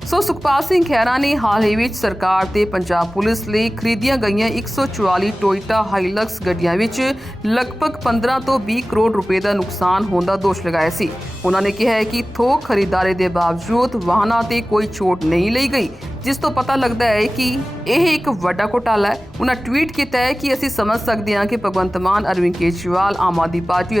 ਸੋ ਸੁਖਪਾਲ ਸਿੰਘ ਖਹਿਰਾ ਨੇ ਹਾਲ ਹੀ ਵਿੱਚ ਸਰਕਾਰ ਤੇ ਪੰਜਾਬ ਪੁਲਿਸ ਲਈ ਖਰੀਦੀਆਂ ਗਈਆਂ 144 ਟੋਇਟਾ ਹਾਈਲਕਸ ਗੱਡੀਆਂ ਵਿੱਚ ਲਗਭਗ 15 ਤੋਂ 20 ਕਰੋੜ ਰੁਪਏ ਦਾ ਨੁਕਸਾਨ ਹੋਣ ਦਾ ਦੋਸ਼ ਲਗਾਇਆ ਸੀ। ਉਹਨਾਂ ਨੇ ਕਿਹਾ ਹੈ ਕਿ ਥੋਕ ਖਰੀਦਾਰੀ ਦੇ ਬਾਵਜੂਦ ਵਾਹਨਾਂ ਤੇ ਕੋਈ ਛੋਟ ਨਹੀਂ ਲਈ ਗਈ। ਜਿਸ ਤੋਂ ਪਤਾ ਲੱਗਦਾ ਹੈ ਕਿ ਇਹ ਇੱਕ ਵੱਡਾ ਘੋਟਾਲਾ ਹੈ। ਉਹਨਾਂ ਟਵੀਟ ਕੀਤਾ ਹੈ ਕਿ ਅਸੀਂ ਸਮਝ ਸਕਦੇ ਹਾਂ ਕਿ ਭਗਵੰਤ ਮਾਨ, ਅਰਵਿੰਦ ਕੇਜਰੀਵਾਲ, ਆਮ ਆਦਮੀ ਪਾਰਟੀ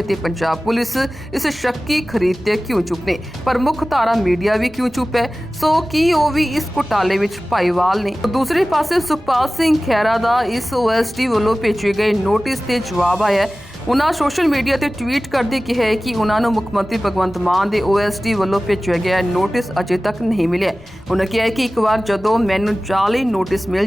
ਅਤੇ ਪੰਜਾਬ ਪੁਲਿਸ ਇਸ ਸ਼ੱਕੀ ਖਰੀਦ ਤੇ ਕਿਉਂ ਚੁੱਪ ਨੇ? ਪਰ ਮੁੱਖ ਧਾਰਾ ਮੀਡੀਆ ਵੀ ਕਿਉਂ ਚੁੱਪ ਹੈ? ਸੋ ਕੀ ਉਹ ਵੀ ਇਸ ਘੁਟਾਲੇ ਵਿੱਚ ਭਾਈਵਾਲ ਨੇ? ਦੂਸਰੇ ਪਾਸੇ ਸੁਖਪਾਲ ਸਿੰਘ ਖਹਿਰਾ ਦਾ ਇਸ ਓਐਸਟੀ ਵੱਲੋਂ ਭੇਜੇ ਗਏ ਨੋਟਿਸ ਤੇ ਜਵਾਬ ਆਇਆ ਹੈ ਉਹਨਾਂ ਸੋਸ਼ਲ ਮੀਡੀਆ ਤੇ ਟਵੀਟ ਕਰਦੇ ਕਿਹਾ ਹੈ ਕਿ ਉਹਨਾਂ ਨੂੰ ਮੁੱਖ ਮੰਤਰੀ ਭਗਵੰਤ ਮਾਨ ਦੇ ਓਐਸਡੀ ਵੱਲੋਂ ਭੇਜਿਆ ਗਿਆ ਨੋਟਿਸ ਅਜੇ ਤੱਕ ਨਹੀਂ ਮਿਲਿਆ। ਉਹਨਾਂ ਕਿਹਾ ਕਿ ਇੱਕ ਵਾਰ ਜਦੋਂ ਮੈਨੂੰ ਜਾਲੀ ਨੋਟਿਸ ਮਿਲ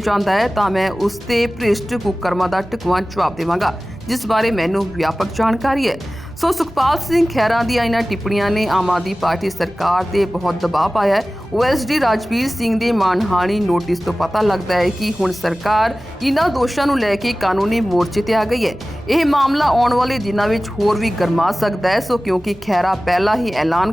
ਜਾਂਦਾ ਹੈ ਤਾਂ ਮੈਂ ਉਸ ਤੇ ਭ੍ਰਿਸ਼ਟ ਕੁਕਰਮਾਂ ਦਾ ਟਿਕਵਾਂ ਜਵਾਬ ਦੇਵਾਂਗਾ, ਜਿਸ ਬਾਰੇ ਮੈਨੂੰ ਵਿਆਪਕ ਜਾਣਕਾਰੀ ਹੈ। ਸੋ ਸੁਖਪਾਲ ਸਿੰਘ ਖਹਿਰਾ ਦੀਆਂ ਇਹਨਾਂ ਟਿੱਪਣੀਆਂ ਨੇ ਆਮ ਆਦਮੀ ਪਾਰਟੀ ਸਰਕਾਰ ਤੇ ਬਹੁਤ ਦਬਾਅ ਪਾਇਆ ਹੈ। ਓਐਸਡੀ ਰਾਜਵੀਰ ਸਿੰਘ ਦੇ ਮਾਨਹਾਨੀ ਨੋਟਿਸ ਤੋਂ ਪਤਾ ਲੱਗਦਾ ਹੈ ਕਿ ਹੁਣ ਸਰਕਾਰ ਇਹਨਾਂ ਦੋਸ਼ਾਂ ਨੂੰ ਲੈ ਕੇ ਕਾਨੂੰਨੀ ਮੋਰਚੇ ਤੇ ਆ ਗਈ ਹੈ। ਇਹ ਮਾਮਲਾ ਆਉਣ ਵਾਲੇ ਦਿਨਾਂ ਵਿੱਚ ਹੋਰ ਵੀ ਗਰਮਾ ਸਕਦਾ ਹੈ, ਸੋ ਕਿਉਂਕਿ ਖਹਿਰਾ ਪਹਿਲਾਂ ਹੀ ਐਲਾਨ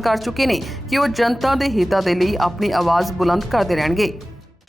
ਕਰ ਚੁੱਕੇ ਨੇ ਕਿ ਉਹ ਜਨਤਾ ਦੇ ਹਿੱਤਾਂ ਦੇ ਲਈ ਆਪਣੀ ਆਵਾਜ਼ ਬੁਲੰਦ ਕਰਦੇ ਰਹਿਣਗੇ।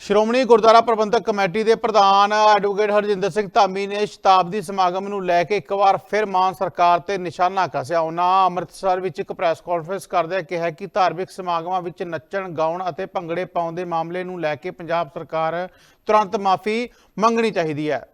ਸ਼੍ਰੋਮਣੀ ਗੁਰਦੁਆਰਾ ਪ੍ਰਬੰਧਕ ਕਮੇਟੀ ਦੇ ਪ੍ਰਧਾਨ ਐਡਵੋਕੇਟ ਹਰਜਿੰਦਰ ਸਿੰਘ ਧਾਮੀ ਨੇ ਸ਼ਤਾਬਦੀ ਸਮਾਗਮ ਨੂੰ ਲੈ ਕੇ ਇੱਕ ਵਾਰ ਫਿਰ ਮਾਨ ਸਰਕਾਰ ਤੇ ਨਿਸ਼ਾਨਾ ਕਸਿਆ। ਉਹਨਾਂ ਅੰਮ੍ਰਿਤਸਰ ਵਿੱਚ ਇੱਕ ਪ੍ਰੈਸ ਕਾਨਫਰੰਸ ਕਰਦਿਆਂ ਕਿਹਾ ਕਿ ਧਾਰਮਿਕ ਸਮਾਗਮਾਂ ਵਿੱਚ ਨੱਚਣ, ਗਾਉਣ ਅਤੇ ਭੰਗੜੇ ਪਾਉਣ ਦੇ ਮਾਮਲੇ ਨੂੰ ਲੈ ਕੇ ਪੰਜਾਬ ਸਰਕਾਰ ਤੁਰੰਤ ਮਾਫੀ ਮੰਗਣੀ ਚਾਹੀਦੀ ਹੈ।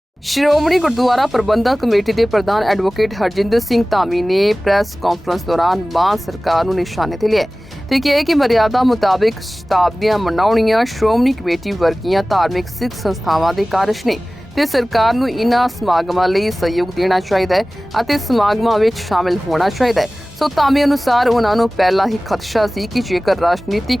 ਸ਼੍ਰੋਮਣੀ ਗੁਰਦੁਆਰਾ ਪ੍ਰਬੰਧਕ ਕਮੇਟੀ ਦੇ ਪ੍ਰਧਾਨ ਐਡਵੋਕੇਟ ਹਰਜਿੰਦਰ ਸਿੰਘ ਧਾਮੀ ਨੇ ਪ੍ਰੈਸ ਕਾਨਫਰੰਸ ਦੌਰਾਨ ਮਾਨ ਸਰਕਾਰ ਨੂੰ ਨਿਸ਼ਾਨੇ ਤੇ ਲਿਆ ਤੇ ਕਿਹਾ ਕਿ ਮਰਿਆਦਾ ਮੁਤਾਬਿਕ ਸ਼ਤਾਬਦੀਆਂ ਮਨਾਉਣੀਆਂ ਸ਼੍ਰੋਮਣੀ ਕਮੇਟੀ ਵਰਗੀਆਂ ਧਾਰਮਿਕ ਸਿੱਖ ਸੰਸਥਾਵਾਂ ਦੇ ਕਾਰਜ ਨੇ ਤੇ ਸਰਕਾਰ ਨੂੰ ਇਨ੍ਹਾਂ ਸਮਾਗਮਾਂ ਲਈ ਸਹਿਯੋਗ ਦੇਣਾ ਚਾਹੀਦਾ ਹੈ ਅਤੇ ਸਮਾਗਮਾਂ ਵਿੱਚ ਸ਼ਾਮਿਲ ਹੋਣਾ ਚਾਹੀਦਾ ਹੈ। ਸੋ ਧਾਮੀ ਅਨੁਸਾਰ ਉਹਨਾਂ ਨੂੰ ਪਹਿਲਾਂ ਹੀ ਖਦਸ਼ਾ ਸੀ ਕਿ ਜੇਕਰ ਰਾਜਨੀਤਿਕ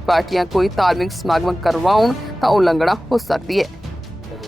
ਪਾਰਟੀਆਂ ਕੋਈ ਧਾਰਮਿਕ ਸਮਾਗਮ ਕਰਵਾਉਣ ਤਾਂ ਉਲੰਘਣਾ ਹੋ ਸਕਦੀ ਹੈ।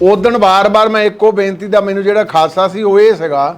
ਉਦਣ ਵਾਰ ਵਾਰ ਮੈਂ ਇੱਕੋ ਬੇਨਤੀ ਦਾ ਮੈਨੂੰ ਜਿਹੜਾ ਖਾਸਾ ਸੀ ਉਹ ਇਹ ਸੀਗਾ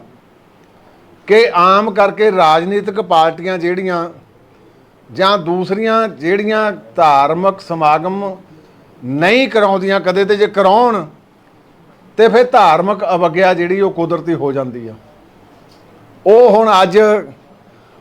ਕਿ ਆਮ ਕਰਕੇ ਰਾਜਨੀਤਿਕ ਪਾਰਟੀਆਂ ਜਿਹੜੀਆਂ ਜਾਂ ਦੂਸਰੀਆਂ ਜਿਹੜੀਆਂ ਧਾਰਮਿਕ ਸਮਾਗਮ ਨਹੀਂ ਕਰਾਉਂਦੀਆਂ, ਕਦੇ ਤੇ ਜੇ ਕਰਾਉਣ, ਤੇ ਫਿਰ ਧਾਰਮਿਕ ਅਵਗਿਆ ਜਿਹੜੀ ਉਹ ਕੁਦਰਤੀ ਹੋ ਜਾਂਦੀ ਆ। ਉਹ ਹੁਣ ਅੱਜ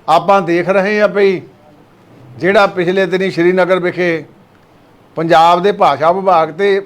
ਆਪਾਂ ਦੇਖ ਰਹੇ ਆ ਭਈ ਜਿਹੜਾ ਪਿਛਲੇ ਦਿਨੀ ਸ਼੍ਰੀਨਗਰ ਵਿਖੇ ਪੰਜਾਬ ਦੇ ਭਾਸ਼ਾ ਵਿਭਾਗ ਤੇ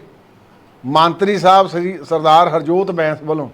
ਮੰਤਰੀ ਸਾਹਿਬ ਸ੍ਰੀ ਸਰਦਾਰ ਹਰਜੋਤ ਬੈਂਸ ਵੱਲੋਂ।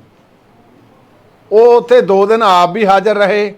ਉਹ ਉੱਥੇ 2 ਦਿਨ ਆਪ ਵੀ ਹਾਜ਼ਰ ਰਹੇ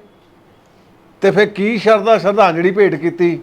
ਤੇ ਫਿਰ ਕੀ ਸ਼ਰਧਾ ਸ਼ਰਧਾਂਜਲੀ ਭੇਟ ਕੀਤੀ?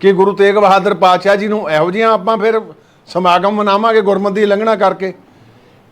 ਕਿ ਗੁਰੂ ਤੇਗ ਬਹਾਦਰ ਪਾਤਸ਼ਾਹ ਜੀ ਨੂੰ ਇਹੋ ਜਿਹੀਆਂ ਆਪਾਂ ਫਿਰ ਸਮਾਗਮ ਮਨਾਵਾਂਗੇ ਗੁਰਮਤਿ ਦੀ ਲੰਘਣਾ ਕਰਕੇ?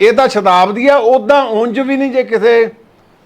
ਇਹ ਤਾਂ ਸ਼ਤਾਬਦੀ ਆ ਉਦਾਂ ਉਂਝ ਵੀ ਨਹੀਂ ਜੇ ਕਿਸੇ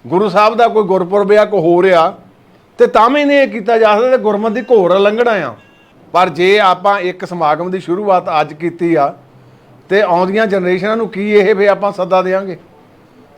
ਗੁਰੂ ਸਾਹਿਬ ਦਾ ਕੋਈ ਗੁਰਪੁਰਬ ਆ, ਕੋਈ ਹੋ ਰਿਹਾ ਤੇ ਤਾਂ ਵੀ ਨਹੀਂ ਇਹ ਕੀਤਾ ਜਾ ਸਕਦਾ ਤੇ ਗੁਰਮਤ ਦੀ ਘੋਰ ਲੰਘਣਾ ਆ। ਪਰ ਜੇ ਆਪਾਂ ਇੱਕ ਸਮਾਗਮ ਦੀ ਸ਼ੁਰੂਆਤ ਅੱਜ ਕੀਤੀ ਆ ਤੇ ਆਉਂਦੀਆਂ ਜਨਰੇਸ਼ਨਾਂ ਨੂੰ ਕੀ ਇਹ ਵੀ ਆਪਾਂ ਸੱਦਾ ਦੇਵਾਂਗੇ?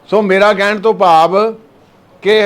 ਸੋ ਮੇਰਾ ਕਹਿਣ ਤੋਂ ਭਾਵ ਕਿ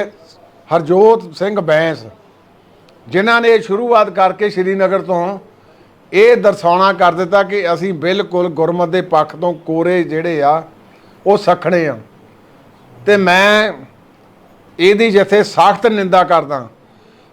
ਹਰਜੋਤ ਸਿੰਘ ਬੈਂਸ, ਜਿਨ੍ਹਾਂ ਨੇ ਸ਼ੁਰੂਆਤ ਕਰਕੇ ਸ਼੍ਰੀਨਗਰ ਤੋਂ ਇਹ ਦਰਸਾਉਣਾ ਕਰ ਦਿੱਤਾ ਕਿ ਅਸੀਂ ਬਿਲਕੁਲ ਗੁਰਮਤ ਦੇ ਪੱਖ ਤੋਂ ਕੋਰੇ ਜਿਹੜੇ ਆ, ਉਹ ਸਖਣੇ ਆ। ਤੇ ਮੈਂ ਇਹਦੀ ਜਿੱਥੇ ਸਖਤ ਨਿੰਦਾ ਕਰਦਾ,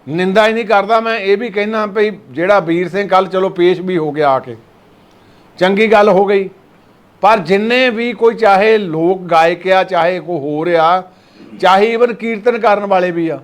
ਨਿੰਦਾ ਹੀ ਨਹੀਂ ਕਰਦਾ, ਮੈਂ ਇਹ ਵੀ ਕਹਿਣਾ ਭਈ ਜਿਹੜਾ ਵੀਰ ਸਿੰਘ ਕੱਲ ਚਲੋ ਪੇਸ਼ ਵੀ ਹੋ ਗਿਆ ਆ ਕੇ। ਚੰਗੀ ਗੱਲ ਹੋ ਗਈ। ਪਰ ਜਿੰਨੇ ਵੀ ਕੋਈ ਚਾਹੇ ਲੋਕ ਗਾਇਕ ਆ, ਚਾਹੇ ਕੋਈ ਹੋਰ ਆ, ਚਾਹੇ ਇਵਨ ਕੀਰਤਨ ਕਰਨ ਵਾਲੇ ਵੀ ਆ,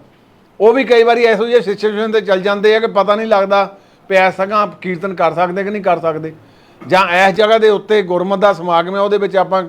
ਉਹ ਵੀ ਕਈ ਵਾਰੀ ਐਸੋ ਜਿਹੇ ਸਿਚੁਏਸ਼ਨ ਤੇ ਚੱਲ ਜਾਂਦੇ ਆ ਕਿ ਪਤਾ ਨਹੀਂ ਲੱਗਦਾ ਪਿਆ ਸਕਾਂ ਕੀਰਤਨ ਕਰ ਸਕਦੇ ਕਿ ਨਹੀਂ ਕਰ ਸਕਦੇ। ਜਾਂ ਇਸ ਜਗ੍ਹਾ ਦੇ ਉੱਤੇ ਗੁਰਮਤ ਦਾ ਸਮਾਗਮ ਹੈ ਉਹਦੇ ਵਿੱਚ ਆਪਾਂ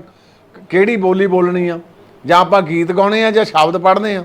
ਕਿਹੜੀ ਬੋਲੀ ਬੋਲਣੀ ਆ, ਜਾਂ ਆਪਾਂ ਗੀਤ ਗਾਉਣੇ ਆ, ਜਾਂ ਸ਼ਬਦ ਪੜ੍ਹਨੇ ਆ।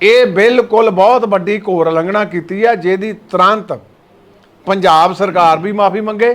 ਇਹ ਬਿਲਕੁਲ ਬਹੁਤ ਵੱਡੀ ਘੋਰ ਲੰਘਣਾ ਕੀਤੀ ਆ, ਜਿਹਦੀ ਤੁਰੰਤ ਪੰਜਾਬ ਸਰਕਾਰ ਵੀ ਮਾਫੀ ਮੰਗੇ।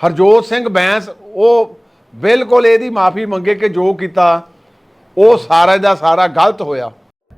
ਹਰਜੋਤ ਸਿੰਘ ਬੈਂਸ, ਉਹ ਬਿਲਕੁਲ ਇਹਦੀ ਮਾਫੀ ਮੰਗੇ ਕਿ ਜੋ ਕੀਤਾ, ਉਹ ਸਾਰਾ ਦਾ ਸਾਰਾ ਗਲਤ ਹੋਇਆ।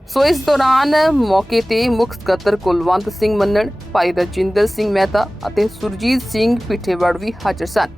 ਸੋ ਇਸ ਦੌਰਾਨ ਮੌਕੇ ਤੇ ਮੁੱਖ ਸਕੱਤਰ ਕੁਲਵੰਤ ਸਿੰਘ ਮੰਨਣ, ਭਾਈ ਰਜਿੰਦਰ ਸਿੰਘ ਮਹਿਤਾ ਅਤੇ ਸੁਰਜੀਤ ਸਿੰਘ ਪਿੱਠੇਵੜ ਵੀ ਹਾਜ਼ਰ ਸਨ।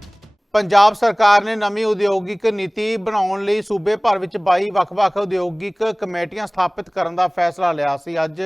ਪੰਜਾਬ ਸਰਕਾਰ ਨੇ ਨਵੀਂ ਉਦਯੋਗਿਕ ਨੀਤੀ ਬਣਾਉਣ ਲਈ ਸੂਬੇ ਭਰ ਵਿੱਚ 22 ਵੱਖ-ਵੱਖ ਉਦਯੋਗਿਕ ਕਮੇਟੀਆਂ ਸਥਾਪਿਤ ਕਰਨ ਦਾ ਫੈਸਲਾ ਲਿਆ ਸੀ। ਅੱਜ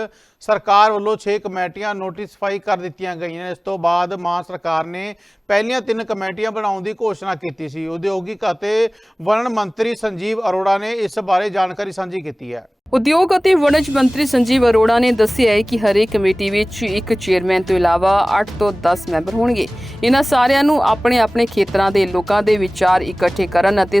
ਸਰਕਾਰ ਵੱਲੋਂ 6 ਕਮੇਟੀਆਂ ਨੋਟਿਸਫਾਈ ਕਰ ਦਿੱਤੀਆਂ ਗਈਆਂ ਇਸ ਤੋਂ ਬਾਅਦ ਮਾਨ ਸਰਕਾਰ ਨੇ ਪਹਿਲੀਆਂ ਤਿੰਨ ਕਮੇਟੀਆਂ ਬਣਾਉਣ ਦੀ ਘੋਸ਼ਣਾ ਕੀਤੀ ਸੀ। ਉਦਯੋਗਿਕ ਅਤੇ ਵਣਨ ਮੰਤਰੀ ਸੰਜੀਵ ਅਰੋੜਾ ਨੇ ਇਸ ਬਾਰੇ ਜਾਣਕਾਰੀ ਸਾਂਝੀ ਕੀਤੀ ਹੈ। ਉਦਯੋਗ ਅਤੇ ਵਣਜ ਮੰਤਰੀ ਸੰਜੀਵ ਅਰੋੜਾ ਨੇ ਦੱਸਿਆ ਹੈ ਕਿ ਹਰੇਕ ਕਮੇਟੀ ਵਿੱਚ ਇੱਕ ਚੇਅਰਮੈਨ ਤੋਂ ਇਲਾਵਾ 8 ਤੋਂ 10 ਮੈਂਬਰ ਹੋਣਗੇ। ਇਹਨਾਂ ਸਾਰਿਆਂ ਨੂੰ ਆਪਣੇ ਆਪਣੇ ਖੇਤਰਾਂ ਦੇ ਲੋਕਾਂ ਦੇ ਵਿਚਾਰ ਇਕੱਠੇ ਕਰਨ ਅਤੇ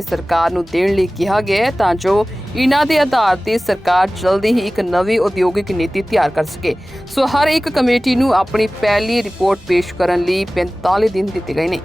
ਸਰਕਾਰ ਨੂੰ ਦੇਣ ਲਈ ਕਿਹਾ ਗਿਆ ਹੈ ਤਾਂ ਜੋ ਇਹਨਾਂ ਦੇ ਆਧਾਰ ਤੇ ਸਰਕਾਰ ਜਲਦੀ ਹੀ ਇੱਕ ਨਵੀਂ ਉਦਯੋਗਿਕ ਨੀਤੀ ਤਿਆਰ ਕਰ ਸਕੇ। ਸੋ ਹਰ ਇੱਕ ਕਮੇਟੀ ਨੂੰ ਆਪਣੀ ਪਹਿਲੀ ਰਿਪੋਰਟ ਪੇਸ਼ ਕਰਨ ਲਈ 45 ਦਿਨ ਦਿੱਤੇ ਗਏ ਨੇ।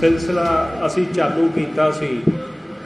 ਸਿਲਸਿਲਾ ਅਸੀਂ ਚਾਲੂ ਕੀਤਾ ਸੀ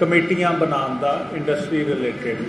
ਕਮੇਟੀਆਂ ਬਣਾਉਣ ਦਾ ਇੰਡਸਟਰੀ ਰਿਲੇਟਡ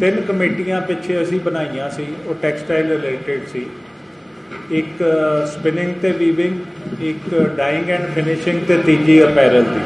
ਤਿੰਨ ਕਮੇਟੀਆਂ ਪਿੱਛੇ ਅਸੀਂ ਬਣਾਈਆਂ ਸੀ, ਉਹ ਟੈਕਸਟਾਈਲ ਰਿਲੇਟਡ ਸੀ। ਇੱਕ ਸਪਿਨਿੰਗ ਤੇ ਵੀਵਿੰਗ ਇੱਕ ਡਾਈਂਗ ਐਂਡ ਫਿਨਿਸ਼ਿੰਗ ਤੇ ਤੀਜੀ ਅਪੈਰਲ ਦੀ।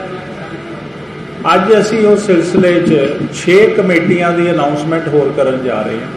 ਅੱਜ ਅਸੀਂ ਉਸ ਸਿਲਸਿਲੇ 'ਚ 6 ਕਮੇਟੀਆਂ ਦੀ ਅਨਾਉਂਸਮੈਂਟ ਹੋਰ ਕਰਨ ਜਾ ਰਹੇ ਹਾਂ।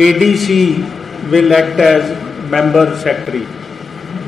ADC will act as member secretary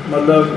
ਮਤਲਬ,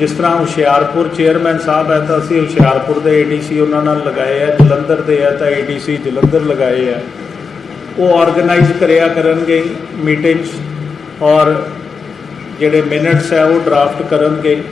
ਜਿਸ ਤਰ੍ਹਾਂ ਹੁਸ਼ਿਆਰਪੁਰ ਚੇਅਰਮੈਨ ਸਾਹਿਬ ਹੈ, ਤਾਂ ਅਸੀਂ ਹੁਸ਼ਿਆਰਪੁਰ ਦੇ ਏਡੀਸੀ ਉਹਨਾਂ ਨਾਲ ਲਗਾਏ ਆ, ਜਲੰਧਰ ਦੇ ਆ, ਤਾਂ ਏਡੀਸੀ ਜਲੰਧਰ ਲਗਾਏ ਆ। ਉਹ ਆਰਗੇਨਾਈਜ਼ ਕਰਿਆ ਕਰਨਗੇ ਮੀਟਿੰਗਸ ਔਰ ਜਿਹੜੇ ਮਿਨਟਸ ਹੈ ਉਹ ਡਰਾਫਟ ਕਰਨਗੇ।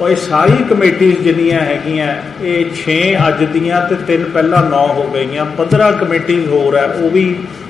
ਉਹ ਇਹ ਸਾਰੀ ਕਮੇਟੀ ਜਿੰਨੀਆਂ ਹੈਗੀਆਂ, ਇਹ 6 ਅੱਜ ਦੀਆਂ ਤੇ ਤਿੰਨ ਪਹਿਲਾਂ 9 ਹੋ ਗਈਆਂ। 15 ਕਮੇਟੀ ਹੋਰ ਹੈ, ਉਹ ਵੀ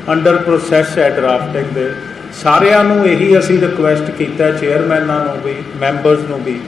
ਅੰਡਰ ਪ੍ਰੋਸੈਸ ਹੈ ਡਰਾਫਟਿੰਗ ਦੇ। ਸਾਰਿਆਂ ਨੂੰ ਇਹੀ ਅਸੀਂ ਰਿਕੁਐਸਟ ਕੀਤਾ ਚੇਅਰਮੈਨਾਂ ਨੂੰ ਵੀ ਮੈਂਬਰਸ ਨੂੰ ਵੀ,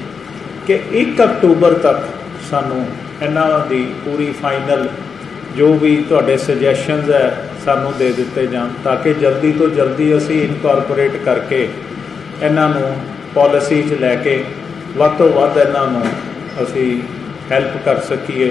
ਕਿ 1 ਅਕਤੂਬਰ ਤੱਕ ਸਾਨੂੰ ਇਹਨਾਂ ਦੀ ਪੂਰੀ ਫਾਈਨਲ ਜੋ ਵੀ ਤੁਹਾਡੇ ਸੁਜੈਸ਼ਨਸ ਹੈ ਸਾਨੂੰ ਦੇ ਦਿੱਤੇ ਜਾਣ ਤਾਂ ਕਿ ਜਲਦੀ ਤੋਂ ਜਲਦੀ ਅਸੀਂ ਇਨਕੋਰਪੋਰੇਟ ਕਰਕੇ ਇਹਨਾਂ ਨੂੰ ਪਾਲਿਸੀ 'ਚ ਲੈ ਕੇ ਵੱਧ ਤੋਂ ਵੱਧ ਇਹਨਾਂ ਨੂੰ ਅਸੀਂ ਹੈਲਪ ਕਰ ਸਕੀਏ।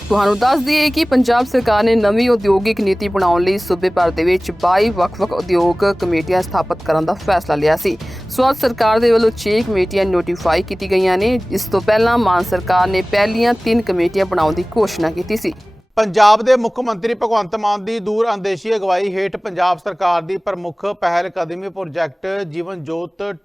ਤੁਹਾਨੂੰ ਦੱਸ ਦਈਏ ਕਿ ਪੰਜਾਬ ਸਰਕਾਰ ਨੇ ਨਵੀਂ ਉਦਯੋਗਿਕ ਨੀਤੀ ਬਣਾਉਣ ਲਈ ਸੂਬੇ ਭਰ ਦੇ ਵਿੱਚ 22 ਵੱਖ-ਵੱਖ ਉਦਯੋਗ ਕਮੇਟੀਆਂ ਸਥਾਪਿਤ ਕਰਨ ਦਾ ਫੈਸਲਾ ਲਿਆ ਸੀ। ਸੋ ਸਰਕਾਰ ਦੇ ਵੱਲੋਂ 6 ਕਮੇਟੀਆਂ ਨੋਟੀਫਾਈ ਕੀਤੀ ਗਈਆਂ ਨੇ। ਇਸ ਤੋਂ ਪਹਿਲਾਂ ਮਾਨ ਸਰਕਾਰ ਨੇ ਪਹਿਲੀਆਂ 3 ਕਮੇਟੀਆਂ ਬਣਾਉਣ ਦੀ ਘੋਸ਼ਣਾ ਕੀਤੀ ਸੀ। ਪੰਜਾਬ ਦੇ ਮੁੱਖ ਮੰਤਰੀ ਭਗਵੰਤ ਮਾਨ ਦੀ ਦੂਰ ਅੰਦੇਸ਼ੀ ਅਗਵਾਈ ਹੇਠ ਪੰਜਾਬ ਸਰਕਾਰ ਦੀ ਪ੍ਰਮੁੱਖ ਪਹਿਲ ਕਦਮੀ ਪ੍ਰੋਜੈਕਟ ਜੀਵਨ ਜੋਤ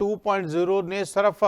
2.0 ਨੇ ਸਿਰਫ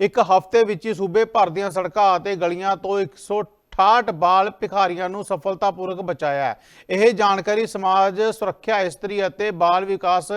ਇੱਕ ਹਫ਼ਤੇ ਵਿੱਚ ਹੀ ਸੂਬੇ ਭਰ ਦੀਆਂ ਸੜਕਾਂ ਅਤੇ ਗਲੀਆਂ ਤੋਂ 168 ਬਾਲ ਭਿਖਾਰੀਆਂ ਨੂੰ ਸਫਲਤਾਪੂਰਵਕ ਬਚਾਇਆ ਹੈ। ਇਹ ਜਾਣਕਾਰੀ ਸਮਾਜ ਸੁਰੱਖਿਆ ਇਸਤਰੀ ਅਤੇ ਬਾਲ ਵਿਕਾਸ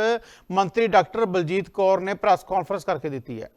ਮੰਤਰੀ ਡਾਕਟਰ ਬਲਜੀਤ ਕੌਰ ਨੇ ਪ੍ਰੈਸ ਕਾਨਫਰੰਸ ਕਰਕੇ ਦਿੱਤੀ ਹੈ।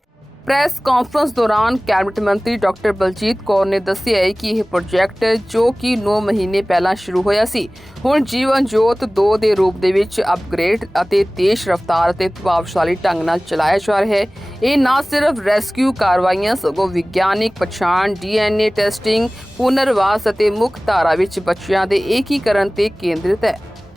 ਪ੍ਰੈਸ ਕਾਨਫਰੰਸ ਦੌਰਾਨ ਕੈਬਨਿਟ ਮੰਤਰੀ ਡਾਕਟਰ ਬਲਜੀਤ ਕੌਰ ਨੇ ਦੱਸਿਆ ਹੈ ਕਿ ਇਹ ਪ੍ਰੋਜੈਕਟ ਜੋ ਕਿ 9 ਮਹੀਨੇ ਪਹਿਲਾਂ ਸ਼ੁਰੂ ਹੋਇਆ ਸੀ, ਹੁਣ ਜੀਵਨ ਜੋਤ 2 ਦੇ ਰੂਪ ਦੇ ਵਿੱਚ ਅਪਗ੍ਰੇਡ ਅਤੇ ਤੇਜ਼ ਰਫ਼ਤਾਰ ਅਤੇ ਪ੍ਰਭਾਵਸ਼ਾਲੀ ਢੰਗ ਨਾਲ ਚਲਾਇਆ ਜਾ ਰਿਹਾ ਹੈ। ਇਹ ਨਾ ਸਿਰਫ ਰੈਸਕਿਊ ਕਾਰਵਾਈਆਂ ਸਗੋਂ ਵਿਗਿਆਨਿਕ ਪਛਾਣ ਡੀਐਨਏ ਟੈਸਟਿੰਗ ਪੁਨਰਵਾਸ ਅਤੇ ਮੁੱਖ ਧਾਰਾ ਵਿੱਚ ਬੱਚਿਆਂ ਦੇ ਏਕੀਕਰਨ ਤੇ ਕੇਂਦਰਿਤ ਹੈ।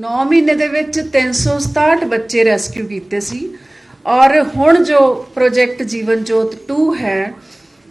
9 ਮਹੀਨੇ ਦੇ ਵਿੱਚ 367 ਬੱਚੇ ਰੈਸਕਿਊ ਕੀਤੇ ਸੀ। ਔਰ ਹੁਣ ਜੋ ਪ੍ਰੋਜੈਕਟ ਜੀਵਨ ਜੋਤ 2 ਹੈ,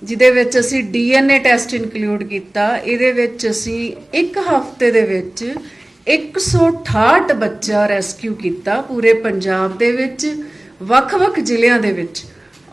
ਜਿਹਦੇ ਵਿੱਚ ਅਸੀਂ ਡੀਐਨਏ ਟੈਸਟ ਇਨਕਲੂਡ ਕੀਤਾ, ਇਹਦੇ ਵਿੱਚ ਅਸੀਂ ਇੱਕ ਹਫ਼ਤੇ ਦੇ ਵਿੱਚ 168 ਬੱਚਾ ਰੈਸਕਿਊ ਕੀਤਾ ਪੂਰੇ ਪੰਜਾਬ ਦੇ ਵਿੱਚ, ਵੱਖ-ਵੱਖ ਜ਼ਿਲ੍ਹਿਆਂ ਦੇ ਵਿੱਚ।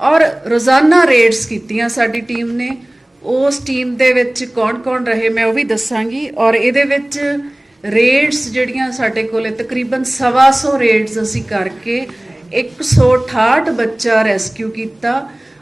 ਔਰ ਰੋਜ਼ਾਨਾ ਰੇਡਸ ਕੀਤੀਆਂ ਸਾਡੀ ਟੀਮ ਨੇ। ਉਸ ਟੀਮ ਦੇ ਵਿੱਚ ਕੌਣ-ਕੌਣ ਰਹੇ, ਮੈਂ ਉਹ ਵੀ ਦੱਸਾਂਗੀ। ਔਰ ਇਹਦੇ ਵਿੱਚ ਰੇਡਸ ਜਿਹੜੀਆਂ ਸਾਡੇ ਕੋਲੇ ਤਕਰੀਬਨ 125 ਰੇਡਸ ਅਸੀਂ ਕਰਕੇ 168 ਬੱਚਾ ਰੈਸਕਿਊ ਕੀਤਾ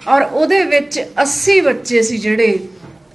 ਔਰ ਉਹਦੇ ਵਿੱਚ 80 ਬੱਚੇ ਸੀ ਜਿਹੜੇ,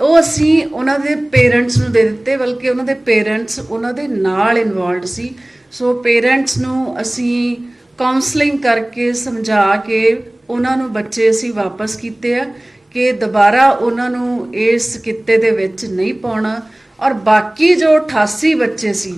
ਉਹ ਅਸੀਂ ਉਹਨਾਂ ਦੇ ਪੇਰੈਂਟਸ ਨੂੰ ਦੇ ਦਿੱਤੇ, ਬਲਕਿ ਉਹਨਾਂ ਦੇ ਪੇਰੈਂਟਸ ਉਹਨਾਂ ਦੇ ਨਾਲ ਇਨਵੋਲਡ ਸੀ। ਸੋ ਪੇਰੈਂਟਸ ਨੂੰ ਅਸੀਂ ਕਾਉਂਸਲਿੰਗ ਕਰਕੇ ਸਮਝਾ ਕੇ ਉਹਨਾਂ ਨੂੰ ਬੱਚੇ ਅਸੀਂ ਵਾਪਸ ਕੀਤੇ ਆ ਕਿ ਦੁਬਾਰਾ ਉਹਨਾਂ ਨੂੰ ਇਸ ਕਿੱਤੇ ਦੇ ਵਿੱਚ ਨਹੀਂ ਪਾਉਣਾ। ਔਰ ਬਾਕੀ ਜੋ 88 ਬੱਚੇ ਸੀ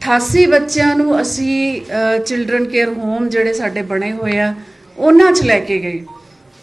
88 ਬੱਚਿਆਂ ਨੂੰ ਅਸੀਂ ਚਿਲਡਰਨ ਕੇਅਰ ਹੋਮ ਜਿਹੜੇ ਸਾਡੇ ਬਣੇ ਹੋਏ ਆ, ਉਹਨਾਂ 'ਚ ਲੈ ਕੇ ਗਏ।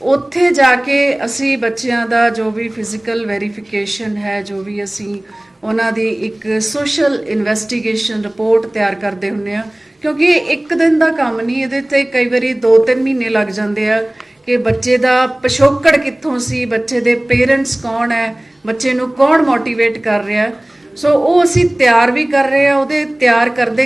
ਉੱਥੇ ਜਾ ਕੇ ਅਸੀਂ ਬੱਚਿਆਂ ਦਾ ਜੋ ਵੀ ਫਿਜ਼ੀਕਲ ਵੈਰੀਫਿਕੇਸ਼ਨ ਹੈ, ਜੋ ਵੀ ਅਸੀਂ ਉਹਨਾਂ ਦੀ ਇੱਕ ਸੋਸ਼ਲ ਇਨਵੈਸਟੀਗੇਸ਼ਨ ਰਿਪੋਰਟ ਤਿਆਰ ਕਰਦੇ ਹੁੰਨੇ ਆ, ਕਿਉਂਕਿ ਇੱਕ ਦਿਨ ਦਾ ਕੰਮ ਨਹੀਂ, ਇਹਦੇ ਤੇ ਕਈ ਵਾਰੀ 2-3 ਮਹੀਨੇ ਲੱਗ ਜਾਂਦੇ ਆ ਕਿ ਬੱਚੇ ਦਾ ਪਿਛੋਕੜ ਕਿੱਥੋਂ ਸੀ, ਬੱਚੇ ਦੇ ਪੇਰੈਂਟਸ ਕੌਣ ਹੈ, ਬੱਚੇ ਨੂੰ ਕੌਣ ਮੋਟੀਵੇਟ ਕਰ ਰਿਹਾ ਸੋ ਉਹ ਅਸੀਂ ਤਿਆਰ ਵੀ ਕਰ ਰਹੇ ਆ ਉਹਦੇ ਤਿਆਰ ਕਰਦੇ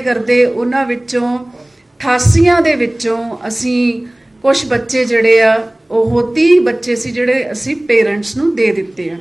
ਕਰਦੇ ਉਹਨਾਂ ਵਿੱਚੋਂ 88 ਦੇ ਵਿੱਚੋਂ ਅਸੀਂ ਕੁਝ ਬੱਚੇ ਜਿਹੜੇ ਆ, ਉਹ 30 ਬੱਚੇ ਸੀ ਜਿਹੜੇ ਅਸੀਂ ਪੇਰੈਂਟਸ ਨੂੰ ਦੇ ਦਿੱਤੇ ਆ।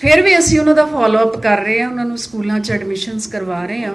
ਫਿਰ ਵੀ ਅਸੀਂ ਉਹਨਾਂ ਦਾ ਫਾਲੋ ਅਪ ਕਰ ਰਹੇ ਆ ਉਹਨਾਂ ਨੂੰ ਸਕੂਲਾਂ 'ਚ ਐਡਮਿਸ਼ਨਸ ਕਰਵਾ ਰਹੇ ਆ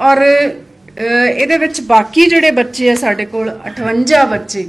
ਔਰ ਇਹਦੇ ਵਿੱਚ ਬਾਕੀ ਜਿਹੜੇ ਬੱਚੇ ਆ ਸਾਡੇ ਕੋਲ 58 ਬੱਚੇ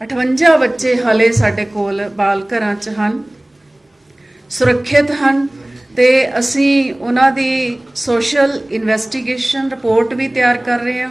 58 ਬੱਚੇ ਹਲੇ ਸਾਡੇ ਕੋਲ ਬਾਲ ਘਰਾਂ 'ਚ ਹਨ, ਸੁਰੱਖਿਅਤ ਹਨ। ਤੇ ਅਸੀਂ ਉਹਨਾਂ ਦੀ ਸੋਸ਼ਲ ਇਨਵੈਸਟੀਗੇਸ਼ਨ ਰਿਪੋਰਟ ਵੀ ਤਿਆਰ ਕਰ ਰਹੇ ਹਾਂ।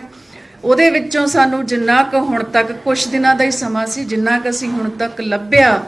ਉਹਦੇ ਵਿੱਚੋਂ ਸਾਨੂੰ ਜਿੰਨਾ ਕੁ ਹੁਣ ਤੱਕ ਕੁਝ ਦਿਨਾਂ ਦਾ ਹੀ ਸਮਾਂ ਸੀ, ਜਿੰਨਾ ਕੁ ਅਸੀਂ ਹੁਣ ਤੱਕ ਲੱਭਿਆ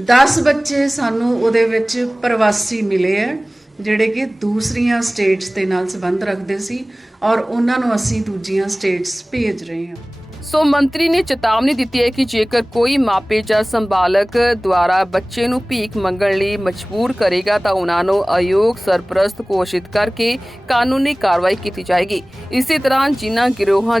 10 ਬੱਚੇ ਸਾਨੂੰ ਉਹਦੇ ਵਿੱਚ ਪ੍ਰਵਾਸੀ ਮਿਲੇ ਆ ਜਿਹੜੇ ਕਿ ਦੂਸਰੀਆਂ ਸਟੇਟਸ ਦੇ ਨਾਲ ਸੰਬੰਧ ਰੱਖਦੇ ਸੀ ਔਰ ਉਹਨਾਂ ਨੂੰ ਅਸੀਂ ਦੂਜੀਆਂ ਸਟੇਟਸ ਭੇਜ ਰਹੇ ਹਾਂ। ਸੋ ਮੰਤਰੀ ਨੇ ਚੇਤਾਵਨੀ ਦਿੱਤੀ ਹੈ ਕਿ ਜੇਕਰ ਕੋਈ ਮਾਪੇ ਜਾਂ ਸੰਭਾਲਕ ਦੁਆਰਾ ਬੱਚੇ ਨੂੰ ਭੀਖ ਮੰਗਣ ਲਈ ਮਜਬੂਰ ਕਰੇਗਾ ਤਾਂ ਉਹਨਾਂ ਨੂੰ ਅਯੋਗ ਸਰਪ੍ਰਸਤ ਘੋਸ਼ਿਤ ਕਰਕੇ ਕਾਨੂੰਨੀ ਕਾਰਵਾਈ ਕੀਤੀ ਜਾਏਗੀ। ਇਸੇ ਤਰ੍ਹਾਂ ਜਿਨ੍ਹਾਂ ਗਿਰੋਹਾਂ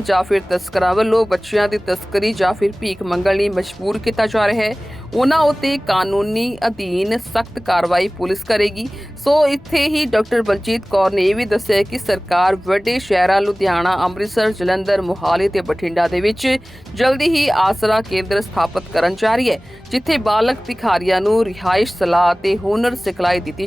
ਜਾਂ ਫਿਰ ਤਸਕਰਾਂ ਵੱਲੋਂ ਬੱਚਿਆਂ ਦੀ ਤਸਕਰੀ ਜਾਂ ਫਿਰ ਭੀਖ ਮੰਗਣ ਲਈ ਮਜਬੂਰ ਕੀਤਾ ਜਾ ਰਿਹਾ ਹੈ ਉਹਨਾਂ ਉਤੇ ਕਾਨੂੰਨੀ ਅਧੀਨ ਸਖਤ ਕਾਰਵਾਈ ਪੁਲਿਸ ਕਰੇਗੀ। ਸੋ ਇੱਥੇ ਹੀ ਡਾਕਟਰ ਬਲਜੀਤ ਕੌਰ ਨੇ ਇਹ ਵੀ ਦੱਸਿਆ ਕਿ ਸਰਕਾਰ ਵੱਡੇ ਸ਼ਹਿਰਾਂ ਲੁਧਿਆਣਾ, ਅੰਮ੍ਰਿਤਸਰ, ਜਲੰਧਰ, ਮੋਹਾਲੀ ਤੇ ਬਠਿੰਡਾ ਦੇ ਵਿੱਚ ਜਲਦੀ ਹੀ ਆਸਰਾ ਕੇਂਦਰ ਸਥਾਪਿਤ ਕਰਨ ਜਾ ਰਹੀ ਹੈ, ਜਿੱਥੇ ਬਾਲਕ ਭਿਖਾਰੀਆਂ ਨੂੰ ਰਿਹਾਇਸ਼ ਸਲਾਹ ਤੇ ਹੁਨਰ ਸਿਖਲਾਈ ਦਿੱਤੀ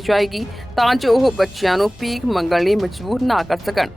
ਜਾਏਗੀ ਤਾਂ ਜੋ ਉਹ ਬੱਚਿਆਂ ਨੂੰ ਭੀਖ ਮੰਗਣ ਲਈ ਮਜਬੂਰ ਨਾ ਕਰ ਸਕਣ।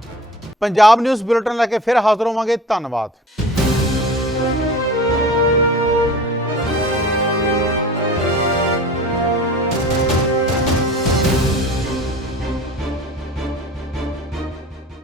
ਪੰਜਾਬ ਨਿਊਜ਼ ਬੁਲੇਟਿਨ ਲੈ ਕੇ ਫਿਰ ਹਾਜ਼ਰ ਹੋਵਾਂਗੇ। ਧੰਨਵਾਦ।